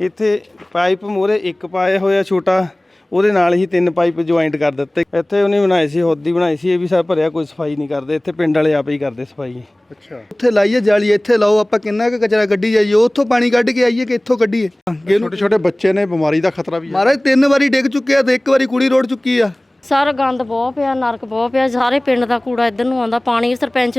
ਇੱਥੇ ਪਾਈਪ ਮੋਰੇ ਇੱਕ ਪਾਇਆ ਹੋਇਆ ਛੋਟਾ ਉਹਦੇ ਨਾਲ ਹੀ ਤਿੰਨ ਪਾਈਪ ਜੁਆਇੰਟ ਕਰ ਦਿੱਤੇ। ਇੱਥੇ ਉਹਨੇ ਬਣਾਈ ਸੀ ਹੋਦੀ ਬਣਾਈ ਸੀ ਇਹ ਵੀ ਸਭ ਭਰਿਆ ਕੋਈ ਸਫ਼ਾਈ ਨਹੀਂ ਕਰਦੇ। ਇੱਥੇ ਪਿੰਡ ਵਾਲੇ ਆਪ ਹੀ ਕਰਦੇ ਸਫ਼ਾਈ। ਅੱਛਾ। ਉੱਥੇ ਲਾਈਏ ਜਾਲੀ ਇੱਥੇ ਲਾਓ ਆਪਾਂ ਕਿੰਨਾ ਕੁ ਕਚਰਾ ਕੱਢੀ ਜਾਈਏ ਉੱਥੋਂ ਪਾਣੀ ਕੱਢ ਕੇ ਆਈਏ ਕਿ ਇੱਥੋਂ ਕੱਢੀਏ? ਛੋਟੇ ਛੋਟੇ ਬੱਚੇ ਨੇ ਬਿਮਾਰੀ ਦਾ ਖਤਰਾ ਵੀ ਹੈ। ਮਹਾਰਾਜ ਤਿੰਨ ਵਾਰੀ ਡਿੱਗ ਚੁੱਕੇ ਆ ਤੇ ਇੱਕ ਵਾਰੀ ਕੁੜੀ ਰੋੜ ਚੁੱਕੀ ਆ। ਸਰ ਗੰਦ ਬਹੁਤ ਪਿਆ ਨਰਕ ਬਹੁਤ ਪਿਆ ਸਾਰੇ ਪਿੰਡ ਦਾ ਕੂੜਾ ਇੱਧਰ ਨੂੰ ਆਉਂਦਾ। ਪਾਣੀ ਸਰਪੰਚ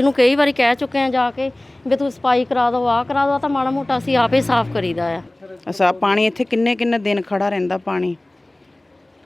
ਨੂੰ ਕਈ ਵਾਰੀ ਕਹਿ ਚੁੱਕੇ ਆ ਜਾ ਕੇ ਵੀ ਤੂੰ ਸਫ਼ਾਈ ਕਰਾ ਦਿਓ ਆਹ ਕਰਾ ਦਿਓ ਤਾਂ ਮਾੜਾ ਮੋਟਾ ਅਸੀਂ ਆਪੇ ਸਾਫ਼ ਕਰੀਦਾ ਆ। ਅਸਾ ਪਾਣੀ ਇੱਥੇ ਕਿੰਨੇ ਕਿੰਨੇ ਦਿਨ ਖੜਾ ਰਹਿੰਦਾ ਪਾਣੀ?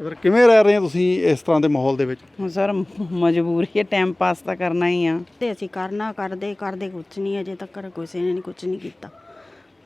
ਤੇ ਫਿਰ ਕਿਵੇਂ ਰਹਿ ਰਹੇ ਹੋ ਤੁਸੀਂ ਇਸ ਤਰ੍ਹਾਂ ਦੇ ਮਾਹੌਲ ਦੇ ਵਿੱਚ? ਹੁਣ ਸਰ ਮਜਬੂਰੀ ਹੈ ਟਾਈਮ ਪਾਸ ਤਾਂ ਕਰਨਾ ਹੀ ਆ। ਤੇ ਅਸੀਂ ਕਰਨਾ ਕਰਦੇ ਕਰਦੇ ਕੁਝ ਨਹੀਂ ਅਜੇ ਤੱਕ ਕਿਸੇ ਨੇ ਕੁਝ ਨਹੀਂ ਕੀਤਾ।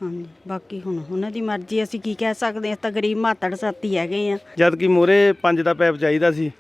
ਹਾਂਜੀ ਬਾਕੀ ਹੁਣ ਉਹਨਾਂ ਦੀ ਮਰਜ਼ੀ ਅਸੀਂ ਕੀ ਕਹਿ ਸਕਦੇ ਹਾਂ ਅਸੀਂ ਤਾਂ ਗਰੀਬ ਮਾਤੜ ਸਾਥੀ ਹੈਗੇ ਆ। ਜਦ ਕਿ ਮੋਰੇ ਪੰਜ ਦਾ ਪੈਪ ਚਾਹੀਦਾ ਸੀ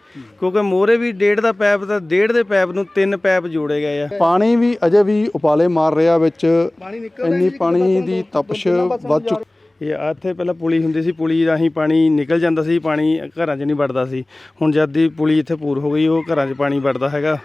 ਕਿਉਂਕਿ ਮੋਰੇ ਵੀ ਡੇਢ ਦਾ ਪੈਪ ਤਾਂ ਡੇਢ ਦੇ ਪੈਪ ਨੂੰ ਤਿੰਨ ਪੈਪ ਜੋੜੇ ਗਏ ਆ। ਪਾਣੀ ਵੀ ਅਜੇ ਵੀ ਉਪਾਲੇ ਮਾਰ ਰਿਹਾ ਵਿੱਚ ਇੰਨੀ ਪਾਣੀ ਦੀ ਤਪਸ਼ ਵੱਧ ਚੁੱਕੀ ਇਹ ਇੱਥੇ ਪਹਿਲਾਂ ਪੁਲੀ ਹੁੰਦੀ ਸੀ ਪੁਲੀ ਰਾਹੀਂ ਪਾਣੀ ਨਿਕਲ ਜਾਂਦਾ ਸੀ ਪਾਣੀ ਘਰਾਂ 'ਚ ਨਹੀਂ ਵੜਦਾ ਸੀ। ਹੁਣ ਜਦ ਦੀ ਪੁਲੀ ਇੱਥੇ ਪੂਰ ਹੋ ਗਈ ਉਹ ਘਰਾਂ 'ਚ ਪਾਣੀ ਵੜਦਾ ਹੈਗਾ।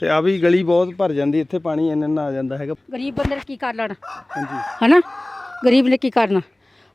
ਤੇ ਆ ਵੀ ਗਲੀ ਬਹੁਤ ਭਰ ਜਾਂਦੀ ਇੱਥੇ ਪਾਣੀ ਇੰਨਾ ਇੰਨਾ ਆ ਜਾਂਦਾ ਹੈਗਾ। ਗਰੀਬ ਬੰਦੇ ਕੀ ਕਰ ਲੈਣਾ? ਹਾਂਜੀ। ਹਨਾ? ਗਰੀਬ ਨੇ ਕੀ ਕਰਨਾ।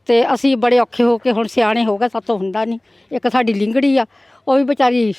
ਤੇ ਅਸੀਂ ਬੜੇ ਔਖੇ ਹੋ ਕੇ ਹੁਣ ਸਿਆਣੇ ਹੋ ਗਏ ਸਾਤੋਂ ਹੁੰਦਾ ਨਹੀਂ ਇੱਕ ਸਾਡੀ ਲਿੰਗੜੀ ਆ, ਉਹ ਵੀ ਵਿਚਾਰੀ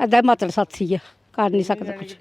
ਐਦਾਂ ਮਤਲ ਸਾਥੀ ਆ, ਕਰ ਨਹੀਂ ਸਕਦਾ ਕੁਝ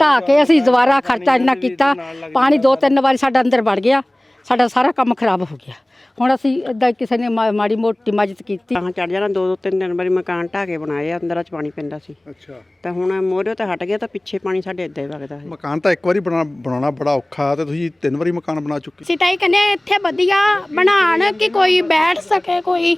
ਢਾਹ ਕੇ ਅਸੀਂ ਦੁਬਾਰਾ ਖਰਚਾ ਇੰਨਾ ਕੀਤਾ, ਪਾਣੀ ਦੋ ਤਿੰਨ ਵਾਰੀ ਸਾਡਾ ਅੰਦਰ ਵੜ ਗਿਆ। ਸਾਡਾ ਸਾਰਾ ਕੰਮ ਖਰਾਬ ਹੋ ਗਿਆ। ਹੁਣ ਅਸੀਂ ਏਦਾਂ ਕਿਸੇ ਨੇ ਮਾ- ਮਾੜੀ ਮੋਟੀ ਮਦਦ ਕੀਤੀ। ਤਾਂ ਚੜ ਜਾਣਾ ਦੋ ਦੋ ਤਿੰਨ ਦਿਨ ਵਾਰੀ ਮਕਾਨ ਢਾਹ ਕੇ ਬਣਾਏ ਆ, ਅੰਦਰਾਂ ਚ ਪਾਣੀ ਪੈਂਦਾ ਸੀ। ਅੱਛਾ। ਤਾਂ ਹੁਣ ਮੋਰੇ ਤੇ ਹਟ ਗਿਆ ਤਾਂ ਪਿੱਛੇ ਪਾਣੀ ਸਾਡੇ ਇੱਦਾਂ ਹੀ ਵਗਦਾ ਹੈ। ਮਕਾਨ ਤਾਂ ਇੱਕ ਵਾਰੀ ਬਣਾ- ਬਣਾਉਣਾ ਬੜਾ ਔਖਾ ਤੇ ਤੁਸੀਂ ਤਿੰਨ ਵਾਰੀ ਮਕਾਨ ਬਣਾ ਚੁੱਕੇ। ਅਸੀਂ ਤਾਂ ਇਹ ਕਹਿੰਦੇ ਹਾਂ ਇੱਥੇ ਵਧੀਆ ਬਣਾਣ ਕਿ ਕੋਈ ਬੈਠ ਸਕੇ ਕੋਈ।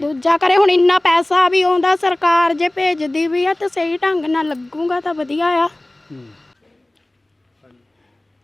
ਦੂਜਾ ਕਰੇ ਹੁਣ ਇੰਨਾ ਪੈਸਾ ਵੀ ਆਉਂਦਾ ਸਰਕਾਰ ਜੇ ਭੇਜਦੀ ਵੀ ਆ ਤੇ ਸਹੀ ਢੰਗ ਨਾਲ ਲੱਗੂਗਾ ਤਾਂ ਵਧੀਆ ਆ।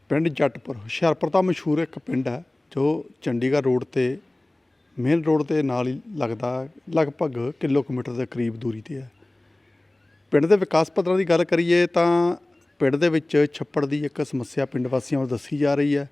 ਪਿੰਡ ਜੱਟਪੁਰ, ਹੁਸ਼ਿਆਰਪੁਰ ਦਾ ਮਸ਼ਹੂਰ ਇੱਕ ਪਿੰਡ ਹੈ, ਜੋ ਚੰਡੀਗੜ੍ਹ ਰੋਡ ਤੇ, ਮੇਨ ਰੋਡ ਤੇ ਨਾਲ ਹੀ ਲੱਗਦਾ, ਲਗਭਗ ਕਿਲੋਮੀਟਰ ਦੇ ਕਰੀਬ ਦੂਰੀ ਤੇ ਹੈ। ਪਿੰਡ ਦੇ ਵਿਕਾਸ ਪੱਧਰਾਂ ਦੀ ਗੱਲ ਕਰੀਏ ਤਾਂ ਪਿੰਡ ਦੇ ਵਿੱਚ ਛੱਪੜ ਦੀ ਇੱਕ ਸਮੱਸਿਆ ਪਿੰਡ ਵਾਸੀਆਂ ਵੱਲੋਂ ਦੱਸੀ ਜਾ ਰਹੀ ਹੈ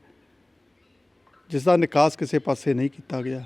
ਜਿਸ ਦਾ ਨਿਕਾਸ ਕਿਸੇ ਪਾਸੇ ਨਹੀਂ ਕੀਤਾ ਗਿਆ।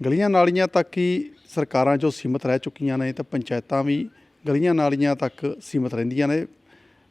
ਗਲੀਆਂ ਨਾਲੀਆਂ ਤੱਕ ਹੀ ਸਰਕਾਰਾਂ ਜੋ ਸੀਮਤ ਰਹਿ ਚੁੱਕੀਆਂ ਨੇ, ਤਾਂ ਪੰਚਾਇਤਾਂ ਵੀ ਗਲੀਆਂ ਨਾਲੀਆਂ ਤੱਕ ਸੀਮਤ ਰਹਿੰਦੀਆਂ ਨੇ।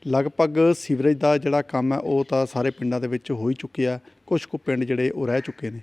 ਲਗਭਗ ਸੀਵਰੇਜ ਦਾ ਜਿਹੜਾ ਕੰਮ ਹੈ ਉਹ ਤਾਂ ਸਾਰੇ ਪਿੰਡਾਂ ਦੇ ਵਿੱਚ ਹੋ ਹੀ ਚੁੱਕਿਆ ਕੁਝ ਕੁ ਪਿੰਡ ਜਿਹੜੇ ਉਹ ਰਹਿ ਚੁੱਕੇ ਨੇ।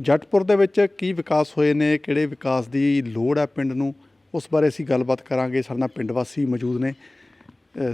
ਜੱਟਪੁਰ ਦੇ ਵਿੱਚ ਕੀ ਵਿਕਾਸ ਹੋਏ ਨੇ ਕਿਹੜੇ ਵਿਕਾਸ ਦੀ ਲੋੜ ਹੈ ਪਿੰਡ ਨੂੰ? ਉਸ ਬਾਰੇ ਅਸੀਂ ਗੱਲਬਾਤ ਕਰਾਂਗੇ। ਸਾਡੇ ਨਾਲ ਪਿੰਡ ਵਾਸੀ ਮੌਜੂਦ ਨੇ।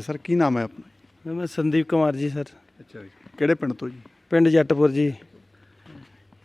ਸਰ ਕੀ ਨਾਮ ਹੈ ਆਪਣਾ? ਮੈਂ ਸੰਦੀਪ ਕੁਮਾਰ ਜੀ ਸਰ। ਅੱਛਾ ਜੀ। ਕਿਹੜੇ ਪਿੰਡ ਤੋਂ ਜੀ? ਪਿੰਡ ਜੱਟਪੁਰ ਜੀ।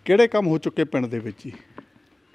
ਕਿਹੜੇ ਕੰਮ ਹੋ ਚੁੱਕੇ ਪਿੰਡ ਦੇ ਵਿੱਚ ਜੀ?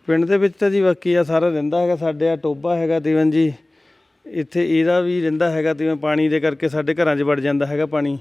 ਪਿੰਡ ਦੇ ਵਿੱਚ ਤਾਂ ਜੀ ਬਾਕੀ ਆ ਸਾਰਾ ਰਹਿੰਦਾ ਹੈਗਾ ਸਾਡੇ ਆ ਟੋਬਾ ਹੈਗਾ ਤੀਵਨ ਜੀ। ਇੱਥੇ ਇਹਦਾ ਵੀ ਰਹਿੰਦਾ ਹੈਗਾ ਤਿਵੇਂ ਪਾਣੀ ਦੇ ਕਰਕੇ ਸਾਡੇ ਘਰਾਂ 'ਚ ਵੜ ਜਾਂਦਾ ਹੈਗਾ ਪਾਣੀ।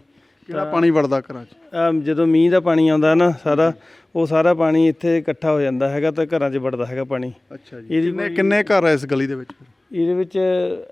ਕਿਹੜਾ ਪਾਣੀ ਵੜਦਾ ਘਰਾਂ 'ਚ? ਜਦੋਂ ਮੀਂਹ ਦਾ ਪਾਣੀ ਆਉਂਦਾ ਨਾ ਸਾਰਾ ਉਹ ਸਾਰਾ ਪਾਣੀ ਇੱਥੇ ਇਕੱਠਾ ਹੋ ਜਾਂਦਾ ਹੈਗਾ ਤਾਂ ਘਰਾਂ 'ਚ ਵੜਦਾ ਹੈਗਾ ਪਾਣੀ। ਅੱਛਾ ਜੀ। ਇਹਦੀ ਕਿੰਨੇ ਕਿੰਨੇ ਘਰ ਹੈ ਇਸ ਗਲੀ ਦੇ ਵਿੱਚ? ਇਹਦੇ ਵਿੱਚ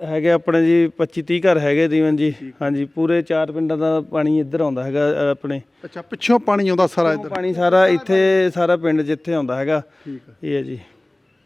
ਹੈਗੇ ਆਪਣੇ ਜੀ 25 30 ਘਰ ਹੈਗੇ ਤੀਵਨ ਜੀ। ਹਾਂਜੀ ਪੂਰੇ ਚਾਰ ਪਿੰਡਾਂ ਦਾ ਪਾਣੀ ਇੱਧਰ ਆਉਂਦਾ ਹੈਗਾ ਅ, ਆਪਣੇ। ਅੱਛਾ ਪਿੱਛੋਂ ਪਾਣੀ ਆਉਂਦਾ ਸਾਰਾ ਇੱਧਰ? ਪਾਣੀ ਸਾਰਾ ਇੱਥੇ ਸਾਰਾ ਪਿੰਡ ਜਿੱਥੇ ਆਉਂਦਾ ਹੈਗਾ। ਠੀਕ ਹੈ ਇਹ ਹੈ ਜੀ।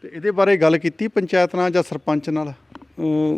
ਤੇ ਇਹਦੇ ਬਾਰੇ ਗੱਲ ਕੀਤੀ ਪੰਚਾਇਤ ਨਾਲ ਜਾਂ ਸਰਪੰਚ ਨਾਲ?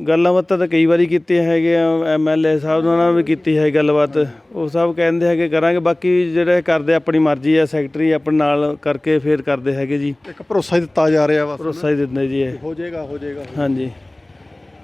ਗੱਲਾਂ ਬਾਤਾਂ ਤਾਂ ਕਈ ਵਾਰੀ ਕੀਤੀਆਂ ਹੈਗੇ ਐਮਐਲਏ ਸਾਹਿਬ ਨਾਲ ਵੀ ਕੀਤੀ ਹੈ ਗੱਲਬਾਤ। ਉਹ ਸਭ ਕਹਿੰਦੇ ਹੈਗੇ ਕਰਾਂਗੇ ਬਾਕੀ ਜਿਹੜੇ ਕਰਦੇ ਆਪਣੀ ਮਰਜ਼ੀ ਆ ਸੈਕਟਰੀ ਆਪਣੇ ਨਾਲ ਕਰਕੇ ਫੇਰ ਕਰਦੇ ਹੈਗੇ ਜੀ। ਇੱਕ ਭਰੋਸਾ ਹੀ ਦਿੱਤਾ ਜਾ ਰਿਹਾ ਵਾ। ਭਰੋਸਾ ਹੀ ਦਿੰਦੇ ਜੀ ਇਹ। ਹੋ ਜਾਏਗਾ ਹੋ ਜਾਏਗਾ। ਹਾਂਜੀ।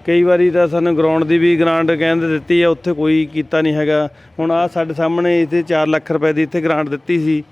ਕਈ ਵਾਰੀ ਤਾਂ ਸਾਨੂੰ ਗਰਾਊਂਡ ਦੀ ਵੀ ਗ੍ਰਾਂਟ ਕਹਿੰਦੇ ਦਿੱਤੀ ਆ ਉੱਥੇ ਕੋਈ ਕੀਤਾ ਨਹੀਂ ਹੈਗਾ। ਹੁਣ ਆ ਸਾਡੇ ਸਾਹਮਣੇ ਇੱਥੇ 4 ਲੱਖ ਰੁਪਏ ਦੀ ਇੱਥੇ ਗ੍ਰਾਂਟ ਦਿੱਤੀ ਸੀ।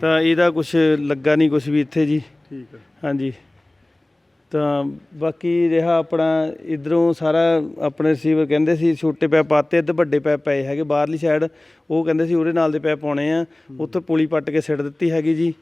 ਤਾਂ ਇਹਦਾ ਕੁਝ ਲੱਗਾ ਨਹੀਂ ਕੁਝ ਵੀ ਇੱਥੇ ਜੀ। ਠੀਕ ਹੈ ਹਾਂਜੀ। ਤਾਂ ਬਾਕੀ ਰਿਹਾ ਆਪਣਾ ਇਧਰੋਂ ਸਾਰਾ ਆਪਣੇ ਰਿਸੀਵਰ ਕਹਿੰਦੇ ਸੀ ਛੋਟੇ ਪੈਪ ਪਾਤੇ ਇੱਧਰ ਵੱਡੇ ਪੈਪ ਪਏ ਹੈਗੇ ਬਾਹਰਲੀ ਸਾਈਡ ਉਹ ਕਹਿੰਦੇ ਸੀ ਉਹਦੇ ਨਾਲ ਦੇ ਪੈਪ ਪਾਉਣੇ ਆ, ਉੱਥੇ ਪੁਲੀ ਪੱਟ ਕੇ ਸਿੱਟ ਦਿੱਤੀ ਹੈਗੀ ਜੀ।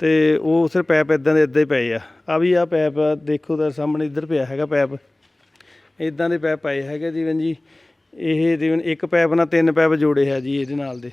ਤੇ ਉਹ ਸਿਰ ਪੈਪ ਇਦਾਂ ਦੇ, ਇਦਾਂ ਹੀ ਪਏ ਆ। ਆ ਵੀ ਆ ਪੈਪ ਦੇਖੋ ਤਾਂ ਸਾਹਮਣੇ ਇੱਧਰ ਪਿਆ ਹੈਗਾ ਪੈਪ। ਇਦਾਂ ਦੇ ਪੈਪ ਪਏ ਹੈਗੇ ਜੀਵਨ ਜੀ। ਇਹ ਜੀਵਨ ਇੱਕ ਪੈਪ ਨਾਲ ਤਿੰਨ ਪੈਪ ਜੋੜੇ ਹੈ ਜੀ ਇਹਦੇ ਨਾਲ ਦੇ।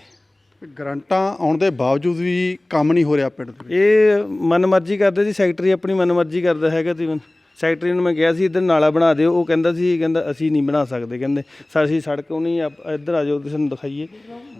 ਗਰੰਟਾਂ ਆਉਣ ਦੇ ਬਾਵਜੂਦ ਵੀ ਕੰਮ ਨਹੀਂ ਹੋ ਰਿਹਾ ਪਿੰਡ ਦੇ ਵਿੱਚ? ਇਹ ਮਨਮਰਜ਼ੀ ਕਰਦੇ ਜੀ ਸੈਕਟਰੀ ਆਪਣੀ ਮਨਮਰਜ਼ੀ ਕਰਦਾ ਹੈਗਾ ਤੀਵਨ ਸੈਕਟਰੀ ਨੂੰ ਮੈਂ ਕਿਹਾ ਸੀ ਇੱਧਰ ਨਾਲਾ ਬਣਾ ਦਿਓ। ਉਹ ਕਹਿੰਦਾ ਸੀ ਕਹਿੰਦਾ ਅਸੀਂ ਨਹੀਂ ਬਣਾ ਸਕਦੇ। ਕਹਿੰਦੇ ਅਸੀਂ ਸੜਕ ਉਹਨੀ ਇੱਧਰ ਆ ਜਾਓ ਤੁਸੀਂ ਨੂੰ ਦਿਖਾਈਏ।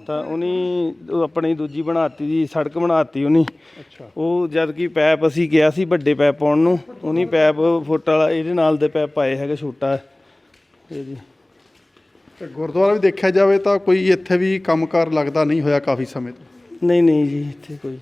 ਤਾਂ ਉਹਨੇ ਉਹ ਆਪਣੀ ਦੂਜੀ ਬਣਾਤੀ ਜੀ ਸੜਕ ਬਣਾਤੀ ਉਹਨੇ ਅੱਛਾ। ਉਹ ਜਦ ਕਿ ਪੈਪ ਅਸੀਂ ਕਿਹਾ ਸੀ ਵੱਡੇ ਪੈਪ ਪਾਉਣ ਨੂੰ। ਉਹਨੇ ਪੈਪ ਫੁੱਟ ਵਾਲਾ ਇਹਦੇ ਨਾਲ ਦੇ ਪੈਪ ਪਾਏ ਹੈਗੇ ਛੋਟਾ। ਇਹ ਜੀ। ਤੇ ਗੁਰਦੁਆਰਾ ਵੀ ਦੇਖਿਆ ਜਾਵੇ ਤਾਂ ਕੋਈ ਇੱਥੇ ਵੀ ਕੰਮਕਾਰ ਲੱਗਦਾ ਨਹੀਂ ਹੋਇਆ ਕਾਫੀ ਸਮੇਂ ਤੋਂ। ਨਹੀਂ ਨਹੀਂ ਜੀ ਇੱਥੇ ਕੋਈ।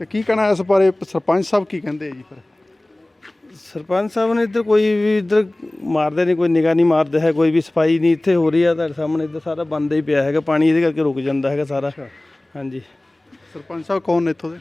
ਤੇ ਕੀ ਕਹਿਣਾ ਇਸ ਬਾਰੇ? ਸਰਪੰਚ ਸਾਹਿਬ ਕੀ ਕਹਿੰਦੇ ਆ ਜੀ ਫਿਰ? ਸਰਪੰਚ ਸਾਹਿਬ ਨੇ ਇੱਧਰ ਕੋਈ ਵੀ ਇੱਧਰ ਮਾਰਦੇ ਨਹੀਂ ਕੋਈ ਨਿਗਾਹ ਨਹੀਂ ਮਾਰਦਾ ਹੈ ਕੋਈ ਵੀ ਸਫ਼ਾਈ ਨਹੀਂ ਇੱਥੇ ਹੋ ਰਹੀ ਆ ਤੁਹਾਡੇ ਸਾਹਮਣੇ ਇੱਧਰ ਸਾਰਾ ਬੰਦ ਹੀ ਪਿਆ ਹੈਗਾ ਪਾਣੀ ਇਹਦੇ ਕਰਕੇ ਰੁਕ ਜਾਂਦਾ ਹੈਗਾ ਸਾਰਾ। ਹਾਂਜੀ। ਸਰਪੰਚ ਸਾਹਿਬ ਕੌਣ ਨੇ ਇੱਥੋਂ ਦੇ?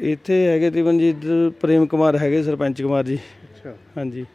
ਇੱਥੇ ਹੈਗੇ ਤੀਵਨ ਜੀ ਇੱਧਰ ਪ੍ਰੇਮ ਕੁਮਾਰ ਹੈਗੇ ਸਰਪੰਚ ਕੁਮਾਰ ਜੀ। ਅੱਛਾ। ਹਾਂਜੀ।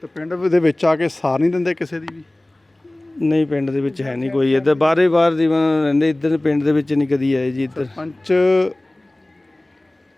ਤੇ ਪਿੰਡ ਦੇ ਵਿੱਚ ਆ ਕੇ ਸਾਰ ਨਹੀਂ ਦਿੰਦੇ ਕਿਸੇ ਦੀ ਵੀ? ਨਹੀਂ ਪਿੰਡ ਦੇ ਵਿੱਚ ਹੈ ਨਹੀਂ ਕੋਈ। ਇੱਧਰ ਬਾਹਰੇ ਬਾਹਰ ਜੀਵਨ ਰਹਿੰਦੇ ਇੱਧਰ ਪਿੰਡ ਦੇ ਵਿੱਚ ਨਹੀਂ ਕਦੀ ਆਏ ਜੀ ਇੱਧਰ। ਸਰਪੰਚ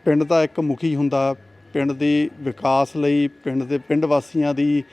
ਪਿੰਡ ਦਾ ਇੱਕ ਮੁਖੀ ਹੁੰਦਾ। ਪਿੰਡ ਦੀ ਵਿਕਾਸ ਲਈ ਪਿੰਡ ਦੇ ਪਿੰਡ ਵਾਸੀਆਂ ਦੀ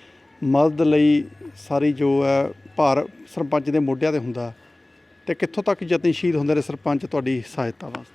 ਮਦਦ ਲਈ ਸਾਰੀ ਜੋ ਹੈ ਭਾਰ ਸਰਪੰਚ ਦੇ ਮੋਢਿਆਂ ਤੇ ਹੁੰਦਾ। ਤੇ ਕਿੱਥੋਂ ਤੱਕ ਯਤਨਸ਼ੀਲ ਹੁੰਦੇ ਨੇ ਸਰਪੰਚ ਤੁਹਾਡੀ ਸਹਾਇਤਾ ਵਾਸਤੇ?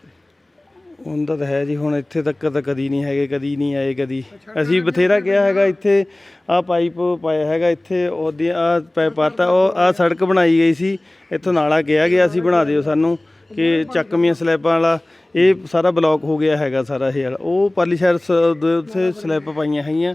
ਹੁੰਦਾ ਤਾਂ ਹੈ ਜੀ ਹੁਣ ਇੱਥੇ ਤੱਕ ਤਾਂ ਕਦੀ ਨਹੀਂ ਹੈਗੇ ਕਦੀ ਨਹੀਂ ਆਏ ਕਦੀ। ਅਸੀਂ ਬਥੇਰਾ ਕਿਹਾ ਹੈਗਾ ਇੱਥੇ ਆ ਪਾਈਪ ਪਾਇਆ ਹੈਗਾ ਇੱਥੇ ਉਹਦੀ ਆ ਪਾਈਪ ਪਾਤਾ ਉਹ ਆ ਸੜਕ ਬਣਾਈ ਗਈ ਸੀ ਇੱਥੋਂ ਨਾਲਾ ਕਿਹਾ ਗਿਆ ਸੀ ਬਣਾ ਦਿਓ ਸਾਨੂੰ ਕਿ ਚੱਕਵੀਆਂ ਸਲੈਬਾਂ ਵਾਲਾ ਇਹ ਸਾਰਾ ਬਲੌਕ ਹੋ ਗਿਆ ਹੈਗਾ ਸਾਰਾ ਇਹ ਵਾਲਾ। ਉਹ ਪਰਲੀ ਸ਼ਹਿਰ ਸ- ਦੇ ਉੱਥੇ ਸਲੈਬ ਪਾਈਆਂ ਹੈਗੀਆਂ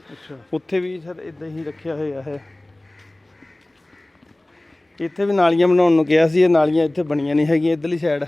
ਉੱਥੇ ਵੀ ਸਰ ਇਦਾਂ ਹੀ ਰੱਖਿਆ ਹੋਇਆ ਹੈ। ਇੱਥੇ ਵੀ ਨਾਲੀਆਂ ਬਣਾਉਣ ਨੂੰ ਕਿਹਾ ਸੀ ਇਹ ਨਾਲੀਆਂ ਇੱਥੇ ਬਣੀਆਂ ਨਹੀਂ ਹੈਗੀਆਂ ਇਧਰਲੀ ਸਾਈਡ।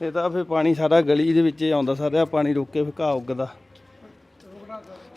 ਇਹ ਤਾਂ ਫਿਰ ਪਾਣੀ ਸਾਰਾ ਗਲੀ ਦੇ ਵਿੱਚ ਹੀ ਆਉਂਦਾ ਸਾਰਾ ਪਾਣੀ ਰੁਕ ਕੇ ਫਿਰ ਘਾਹ ਉੱਗਦਾ।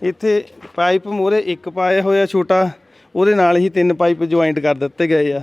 ਇੱਥੇ ਪਾਈਪ ਮੂਹਰੇ ਇੱਕ ਪਾਇਆ ਹੋਇਆ ਛੋਟਾ ਉਹਦੇ ਨਾਲ ਹੀ ਤਿੰਨ ਪਾਈਪ ਜੁਆਇੰਟ ਕਰ ਦਿੱਤੇ ਗਏ ਆ।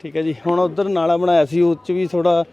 ਠੀਕ ਹੈ ਜੀ ਹੁਣ ਉਧਰ ਨਾਲਾ ਬਣਾਇਆ ਸੀ ਉਹ 'ਚ ਵੀ ਥੋੜਾ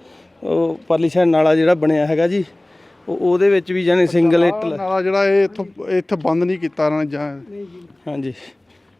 ਉਹ ਪਰਲੀ ਸਾਈਡ ਨਾਲਾ ਜਿਹੜਾ ਬਣਿਆ ਹੈਗਾ ਜੀ ਉਹ ਉਹਦੇ ਵਿੱਚ ਵੀ ਜਾਨੀ ਸਿੰਗਲ ਇੱਟ ਨਾਲਾ ਜਿਹੜਾ ਇਹ ਇੱਥੋਂ ਇੱਥੇ ਬੰਦ ਨਹੀਂ ਕੀਤਾ ਇਹਨਾਂ ਨੇ ਜਾਂ ਹਾਂਜੀ।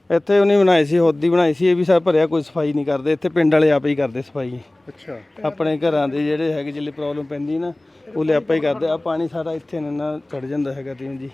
ਇੱਥੇ ਉਹਨੇ ਬਣਾਈ ਸੀ ਹੋਦੀ ਬਣਾਈ ਸੀ ਇਹ ਵੀ ਸਭ ਭਰਿਆ ਕੋਈ ਸਫ਼ਾਈ ਨਹੀਂ ਕਰਦੇ। ਇੱਥੇ ਪਿੰਡ ਵਾਲੇ ਆਪ ਹੀ ਕਰਦੇ ਸਫ਼ਾਈ। ਅੱਛਾ। ਆਪਣੇ ਘਰਾਂ ਦੇ ਜਿਹੜੇ ਹੈਗੇ ਜਿਹੜੇ ਪ੍ਰੋਬਲਮ ਪੈਂਦੀ ਨਾ ਉਹ ਲੈ ਆਪਾਂ ਹੀ ਕਰਦੇ। ਆ ਪਾਣੀ ਸਾਰਾ ਇੱਥੇ ਨਾ ਚੜ ਜਾਂਦਾ ਹੈਗਾ ਤੀਨ ਜੀ।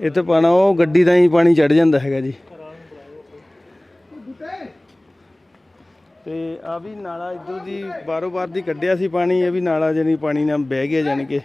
ਇੱਥੇ ਪਾਣਾ ਉਹ ਗੱਡੀ ਦਾ ਹੀ ਪਾਣੀ ਚੜ ਜਾਂਦਾ ਹੈਗਾ ਜੀ। ਤੇ ਆ ਵੀ ਨਾਲਾ ਇਧਰ ਦੀ ਬਾਰੋ ਬਾਰ ਦੀ ਕੱਢਿਆ ਸੀ ਪਾਣੀ ਇਹ ਵੀ ਨਾਲਾ ਜਾਨੀ ਪਾਣੀ ਨਾਲ ਬਹਿ ਗਿਆ ਜਾਨੀ ਕਿ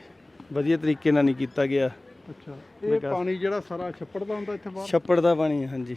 ਵਧੀਆ ਤਰੀਕੇ ਨਾਲ ਨਹੀਂ ਕੀਤਾ ਗਿਆ। ਅੱਛਾ। ਇਹ ਪਾਣੀ ਜਿਹੜਾ ਸਾਰਾ ਛੱਪੜ ਦਾ ਹੁੰਦਾ ਇੱਥੇ ਬਾਹਰ? ਛੱਪੜ ਦਾ ਪਾਣੀ ਹੈ ਹਾਂਜੀ।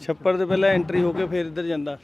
ਛੱਪੜ ਦੇ ਪਹਿਲਾਂ ਐਂਟਰੀ ਹੋ ਕੇ ਫਿਰ ਇੱਧਰ ਜਾਂਦਾ।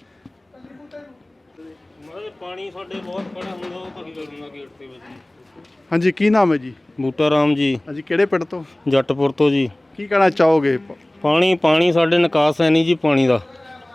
ਹਾਂਜੀ ਕੀ ਨਾਮ ਹੈ ਜੀ? ਬੂਟਾ ਰਾਮ ਜੀ। ਹਾਂਜੀ ਕਿਹੜੇ ਪਿੰਡ ਤੋਂ? ਜੱਟਪੁਰ ਤੋਂ ਜੀ। ਕੀ ਕਹਿਣਾ ਚਾਹੋਗੇ? ਪਾਣੀ ਪਾਣੀ ਸਾਡੇ ਨਿਕਾਸ ਹੈ ਨਹੀਂ ਜੀ ਪਾਣੀ ਦਾ।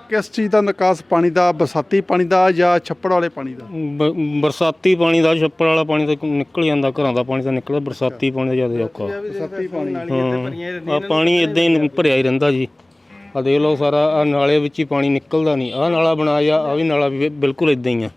ਕਿਸ ਚੀਜ਼ ਦਾ ਨਿਕਾਸ ਪਾਣੀ ਦਾ ਬਰਸਾਤੀ ਪਾਣੀ ਦਾ ਜਾਂ ਛੱਪੜ ਵਾਲੇ ਪਾਣੀ ਦਾ? ਬ- ਬਰਸਾਤੀ ਪਾਣੀ ਦਾ ਛੱਪੜ ਵਾਲਾ ਪਾਣੀ ਤਾਂ ਨਿਕਲ ਜਾਂਦਾ ਘਰਾਂ ਦਾ ਪਾਣੀ ਤਾਂ ਨਿਕਲਦਾ ਬਰਸਾਤੀ ਪਾਣੀ ਦਾ ਜ਼ਿਆਦਾ ਔਖਾ। ਬਰਸਾਤੀ ਪਾਣੀ ਆ ਪਾਣੀ। ਇਦਾਂ ਹੀ ਭਰਿਆ ਹੀ ਰਹਿੰਦਾ ਜੀ। ਆ ਦੇਖ ਲਓ ਸਾਰਾ ਆ ਨਾਲੇ ਵਿੱਚ ਹੀ ਪਾਣੀ ਨਿਕਲਦਾ ਨਹੀਂ। ਆ ਨਾਲਾ ਬਣਾਇਆ ਆ ਵੀ ਨਾਲਾ ਵੀ ਬਿਲਕੁਲ ਇਦਾਂ ਹੀ ਆ।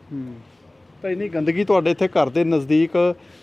ਤਾਂ ਇੰਨੀ ਗੰਦਗੀ ਤੁਹਾਡੇ ਇੱਥੇ ਘਰ ਦੇ ਨਜ਼ਦੀਕ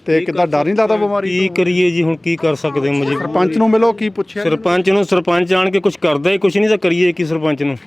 ਤੇ ਕਿੱਦਾਂ ਡਰ ਨਹੀਂ ਲੱਗਦਾ ਬਿਮਾਰੀ ਕੀ ਕਰੀਏ ਜੀ ਹੁਣ ਕੀ ਕਰ ਸਕਦੇ ਹਾਂ ਜੀ? ਸਰਪੰਚ ਨੂੰ ਮਿਲੋ ਕੀ ਪੁੱਛਿਆ? ਸਰਪੰਚ ਨੂੰ ਸਰਪੰਚ ਆਣ ਕੇ ਕੁਝ ਕਰਦਾ ਹੀ ਕੁਝ ਨਹੀਂ ਤਾਂ ਕਰੀਏ ਕੀ ਸਰਪੰਚ ਨੂੰ?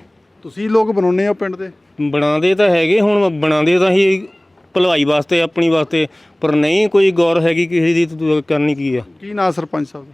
ਤੁਸੀਂ ਲੋਕ ਬਣਾਉਨੇ ਹੋ ਪਿੰਡ ਦੇ? ਬਣਾਉਂਦੇ ਤਾਂ ਹੈਗੇ ਹੁਣ ਬਣਾਉਂਦੇ ਤਾਂ ਹੀ ਭਲਾਈ ਵਾਸਤੇ ਆਪਣੀ ਵਾਸਤੇ ਪਰ ਨਹੀਂ ਕੋਈ ਗੌਰ ਹੈਗੀ ਕਿਸੇ ਦੀ ਤਾਂ ਕਰਨੀ ਕੀ ਆ? ਕੀ ਨਾਂ ਸਰਪੰਚ ਸਾਹਿਬ?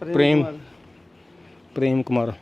ਦਾ ਪ੍ਰੇਮ ਪ੍ਰੇਮ ਕੁਮਾਰ।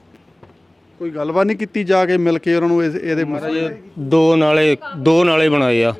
ਕੋਈ ਗੱਲਬਾਤ ਨਹੀਂ ਕੀਤੀ ਜਾ ਕੇ ਮਿਲ ਕੇ ਉਹਨਾਂ ਨੂੰ ਇਸ- ਇਹਦੇ ਮਸਲੇ ਦੋ ਨਾਲੇ ਦੋ ਨਾਲੇ ਬਣਾਏ ਆ।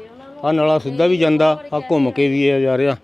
ਆ ਨਾਲਾ ਸਿੱਧਾ ਵੀ ਜਾਂਦਾ ਆ ਘੁੰਮ ਕੇ ਵੀ ਆ ਜਾ ਰਿਹਾ।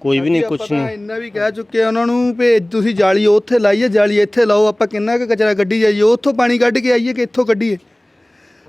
ਕੋਈ ਵੀ ਨਹੀਂ ਕੁਛ ਆਪਾਂ ਤਾਂ ਨਹੀਂ। ਇੰਨਾ ਵੀ ਕਹਿ ਚੁੱਕੇ ਆ ਉਹਨਾਂ ਨੂੰ ਭੇਜ ਤੁਸੀਂ ਜਾਲੀ ਉੱਥੇ ਲਾਈਏ ਜਾਲੀ ਇੱਥੇ ਲਾਓ ਆਪਾਂ ਕਿੰਨਾ ਕੁ ਕਚਰਾ ਗੱਡੀ ਜਾਈਏ ਉੱਥੋਂ ਪਾਣੀ ਕੱਢ ਕੇ ਆਈਏ ਕਿ ਇੱਥੋਂ ਕੱਢੀਏ?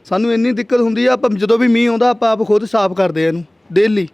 ਸਾਨੂੰ ਇੰਨੀ ਦਿੱਕਤ ਹੁੰਦੀ ਆ ਆਪਾਂ ਜਦੋਂ ਵੀ ਮੀਂਹ ਆਉਂਦਾ ਆਪਾਂ ਆਪ ਖੁਦ ਸਾਫ਼ ਕਰਦੇ ਆ ਇਹਨੂੰ ਡੇਲੀ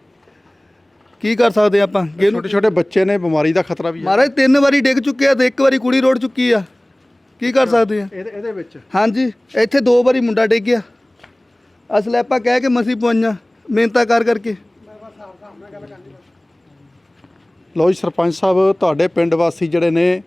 ਕੀ ਕਰ ਸਕਦੇ ਆਪਾਂ? ਕਿ ਇਹਨੂੰ ਛੋਟੇ ਛੋਟੇ ਬੱਚੇ ਨੇ ਬਿਮਾਰੀ ਦਾ ਖਤਰਾ ਵੀ ਹੈ ਮਹਾਰਾਜ ਤਿੰਨ ਵਾਰੀ ਡਿੱਗ ਚੁੱਕੇ ਆ ਤੇ ਇੱਕ ਵਾਰੀ ਕੁੜੀ ਰੋੜ ਚੁੱਕੀ ਆ। ਕੀ ਕਰ ਸਕਦੇ ਆ? ਇਹਦੇ ਇਹਦੇ ਵਿੱਚ? ਹਾਂਜੀ ਇੱਥੇ ਦੋ ਵਾਰੀ ਮੁੰਡਾ ਡਿੱਗ ਗਿਆ। ਅਸਲ ਆਪਾਂ ਕਹਿ ਕੇ ਮਸੀ ਪਹੁੰਚਾਂ ਮਿਹਨਤਾਂ ਕਰ ਕਰਕੇ। ਲੋ ਜੀ ਸਰਪੰਚ ਸਾਹਿਬ ਤੁਹਾਡੇ ਪਿੰਡ ਵਾਸੀ ਜਿਹੜੇ ਨੇ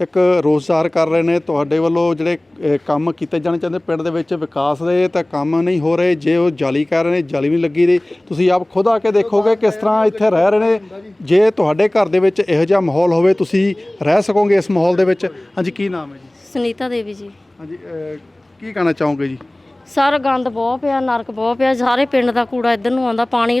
ਇੱਕ ਰੋਜ਼ਗਾਰ ਕਰ ਰਹੇ ਨੇ ਤੁਹਾਡੇ ਵੱਲੋਂ ਜਿਹੜੇ ਅਹ, ਕੰਮ ਕੀਤੇ ਜਾਣੇ ਚਾਹੁੰਦੇ ਪਿੰਡ ਦੇ ਵਿੱਚ ਵਿਕਾਸ ਦੇ ਤਾਂ ਕੰਮ ਨਹੀਂ ਹੋ ਰਹੇ ਜੇ ਉਹ ਜਾਲੀ ਕਰ ਰਹੇ ਨੇ ਜਾਲੀ ਵੀ ਨਹੀਂ ਲੱਗੀ ਰਹੀ ਤੁਸੀਂ ਆਪ ਖੁਦ ਆ ਕੇ ਦੇਖੋਗੇ ਕਿਸ ਤਰ੍ਹਾਂ ਇੱਥੇ ਰਹਿ ਰਹੇ ਨੇ। ਜੇ ਤੁਹਾਡੇ ਘਰ ਦੇ ਵਿੱਚ ਇਹੋ ਜਿਹਾ ਮਾਹੌਲ ਹੋਵੇ ਤੁਸੀਂ ਰਹਿ ਸਕੋਗੇ ਇਸ ਮਾਹੌਲ ਦੇ ਵਿੱਚ। ਹਾਂਜੀ ਕੀ ਨਾਮ ਹੈ ਜੀ? ਸੁਨੀਤਾ ਦੇਵੀ ਜੀ। ਹਾਂਜੀ ਅਹ, ਕੀ ਕਹਿਣਾ ਚਾਹੋਗੇ ਜੀ? ਸਾਰਾ ਗੰਦ ਬਹੁਤ ਪਿਆ ਨਰਕ ਬਹੁਤ ਪਿਆ ਸਾਰੇ ਪਿੰਡ ਦਾ ਕੂੜਾ ਇੱਧਰ ਨੂੰ ਆਉਂਦਾ। ਪਾਣੀ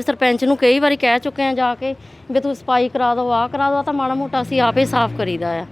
ਸਰਪੰਚ ਨੂੰ ਕਈ ਵਾਰੀ ਕਹਿ ਚੁੱਕੇ ਆ ਜਾ ਕੇ ਵੀ ਤੂੰ ਸਫ਼ਾਈ ਕਰਾ ਦਿਓ ਆਹ ਕਰਾ ਆਹ ਤਾਂ ਮਾੜਾ ਮੋਟਾ ਅਸੀਂ ਆਪੇ ਸਾਫ਼ ਕਰੀਦਾ ਆ।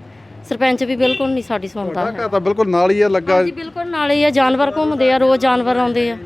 ਸਰਪੰਚ ਵੀ ਬਿਲਕੁਲ ਨਹੀਂ ਸਾਡੀ ਸੁਣਦਾ ਹੈ ਘਰ ਤਾਂ ਬਿਲਕੁਲ ਨਾਲ ਹੀ ਹੈ ਲੱਗਾ ਹਾਂਜੀ ਬਿਲਕੁਲ ਨਾਲੇ ਹੀ ਆ ਜਾਨਵਰ ਘੁੰਮਦੇ ਆ ਰੋਜ਼ ਜਾਨਵਰ ਆਉਂਦੇ ਆ।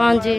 ਹਾਂਜੀ।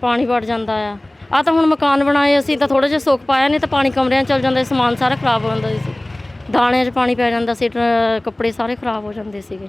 ਪਾਣੀ ਵੜ ਜਾਂਦਾ ਆ। ਆ ਤਾਂ ਹੁਣ ਮਕਾਨ ਬਣਾਏ ਅਸੀਂ ਤਾਂ ਥੋੜਾ ਜਿਹਾ ਸੁੱਕ ਪਾਇਆ ਨਹੀਂ ਤਾਂ ਪਾਣੀ ਕਮਰਿਆਂ 'ਚ ਚਲ ਜਾਂਦਾ ਸੀ, ਸਮਾਨ ਸਾਰਾ ਖਰਾਬ ਹੋ ਜਾਂਦਾ ਸੀ। ਦਾਣਿਆਂ 'ਚ ਪਾਣੀ ਪੈ ਜਾਂਦਾ ਸੀ ਟ- ਕੱਪੜੇ ਸਾਰੇ ਖਰਾਬ ਹੋ ਜਾਂਦੇ ਸੀਗੇ।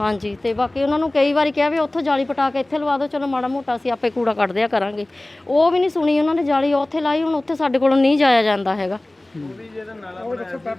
ਹਾਂਜੀ, ਤੇ ਬਾਕੀ ਉਹਨਾਂ ਨੂੰ ਕਈ ਵਾਰੀ ਕਿਹਾ ਵੀ ਉੱਥੋਂ ਜਾਲੀ ਪਟਾ ਕੇ ਇੱਥੇ ਲਵਾ ਦਿਓ, ਚਲੋ ਮਾੜਾ ਮੋਟਾ ਅਸੀਂ ਆਪੇ ਕੂੜਾ ਕੱਢ ਦਿਆ ਕਰਾਂਗੇ। ਉਹ ਵੀ ਨਹੀਂ ਸੁਣੀ ਉਹਨਾਂ ਨੇ ਜਾਲੀ ਉੱਥੇ ਲਾਈ, ਹੁਣ ਉੱਥੇ ਸਾਡੇ ਕੋਲੋਂ ਨਹੀਂ ਜਾਇਆ ਜਾਂਦਾ ਹੈਗਾ।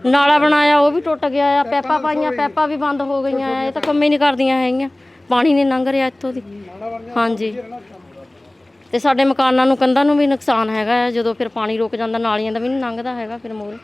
ਨਾਲਾ ਬਣਾਇਆ, ਉਹ ਵੀ ਟੁੱਟ ਗਿਆ ਆ, ਪੈਪਾ ਪਾਈਆਂ, ਪੈਪਾ ਵੀ ਬੰਦ ਹੋ ਗਈਆਂ ਆ, ਇਹ ਤਾਂ ਕੰਮ ਹੀ ਨਹੀਂ ਕਰਦੀਆਂ ਹੈਗੀਆਂ, ਪਾਣੀ ਨਹੀਂ ਲੰਘ ਰਿਹਾ ਇੱਥੋਂ ਦੀ। ਹਾਂਜੀ। ਤੇ ਸਾਡੇ ਮਕਾਨਾਂ ਨੂੰ, ਕੰਧਾਂ ਨੂੰ ਵੀ ਨੁਕਸਾਨ ਹੈਗਾ ਆ, ਜਦੋਂ ਫਿਰ ਪਾਣੀ ਰੁਕ ਜਾਂਦਾ, ਨਾਲੀਆਂ ਦਾ ਵੀ ਨਹੀਂ ਲੰਘਦਾ ਹੈਗਾ ਫਿਰ ਮੋਰੇ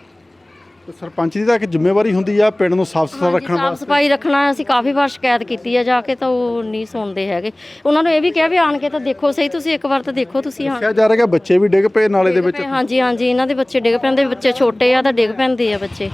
ਸਰਪੰਚ ਦੀ ਤਾਂ ਇੱਕ ਜ਼ਿੰਮੇਵਾਰੀ ਹੁੰਦੀ ਆ ਪਿੰਡ ਨੂੰ ਸਾਫ਼ ਸੁਥਰਾ ਰੱਖਣ ਸਾਫ਼ ਵਾਸਤੇ। ਸਫ਼ਾਈ ਰੱਖਣਾ ਅਸੀਂ ਕਾਫੀ ਵਾਰ ਸ਼ਿਕਾਇਤ ਕੀਤੀ ਹੈ ਜਾ ਕੇ ਤਾਂ ਉਹ ਨਹੀਂ ਸੁਣਦੇ ਹੈਗੇ। ਉਹਨਾਂ ਨੂੰ ਇਹ ਵੀ ਕਿਹਾ ਵੀ ਆਣ ਕੇ ਤਾਂ ਦੇਖੋ ਸਹੀ ਤੁਸੀਂ ਇੱਕ ਵਾਰ ਤਾਂ ਦੇਖੋ ਤੁਸੀਂ ਹਾਂ। ਕਿਹਾ ਜਾ ਰਿਹਾ ਕਿ ਬੱਚੇ ਵੀ ਡਿੱਗ ਪਏ ਨਾਲੇ ਦੇ ਵਿੱਚ। ਹਾਂਜੀ ਹਾਂਜੀ ਇਹਨਾਂ ਦੇ ਬੱਚੇ ਡਿੱਗ ਪੈਂਦੇ ਬੱਚੇ ਛੋਟੇ ਆ ਤਾਂ ਡਿੱਗ ਪੈਂਦੇ ਆ ਬੱਚੇ।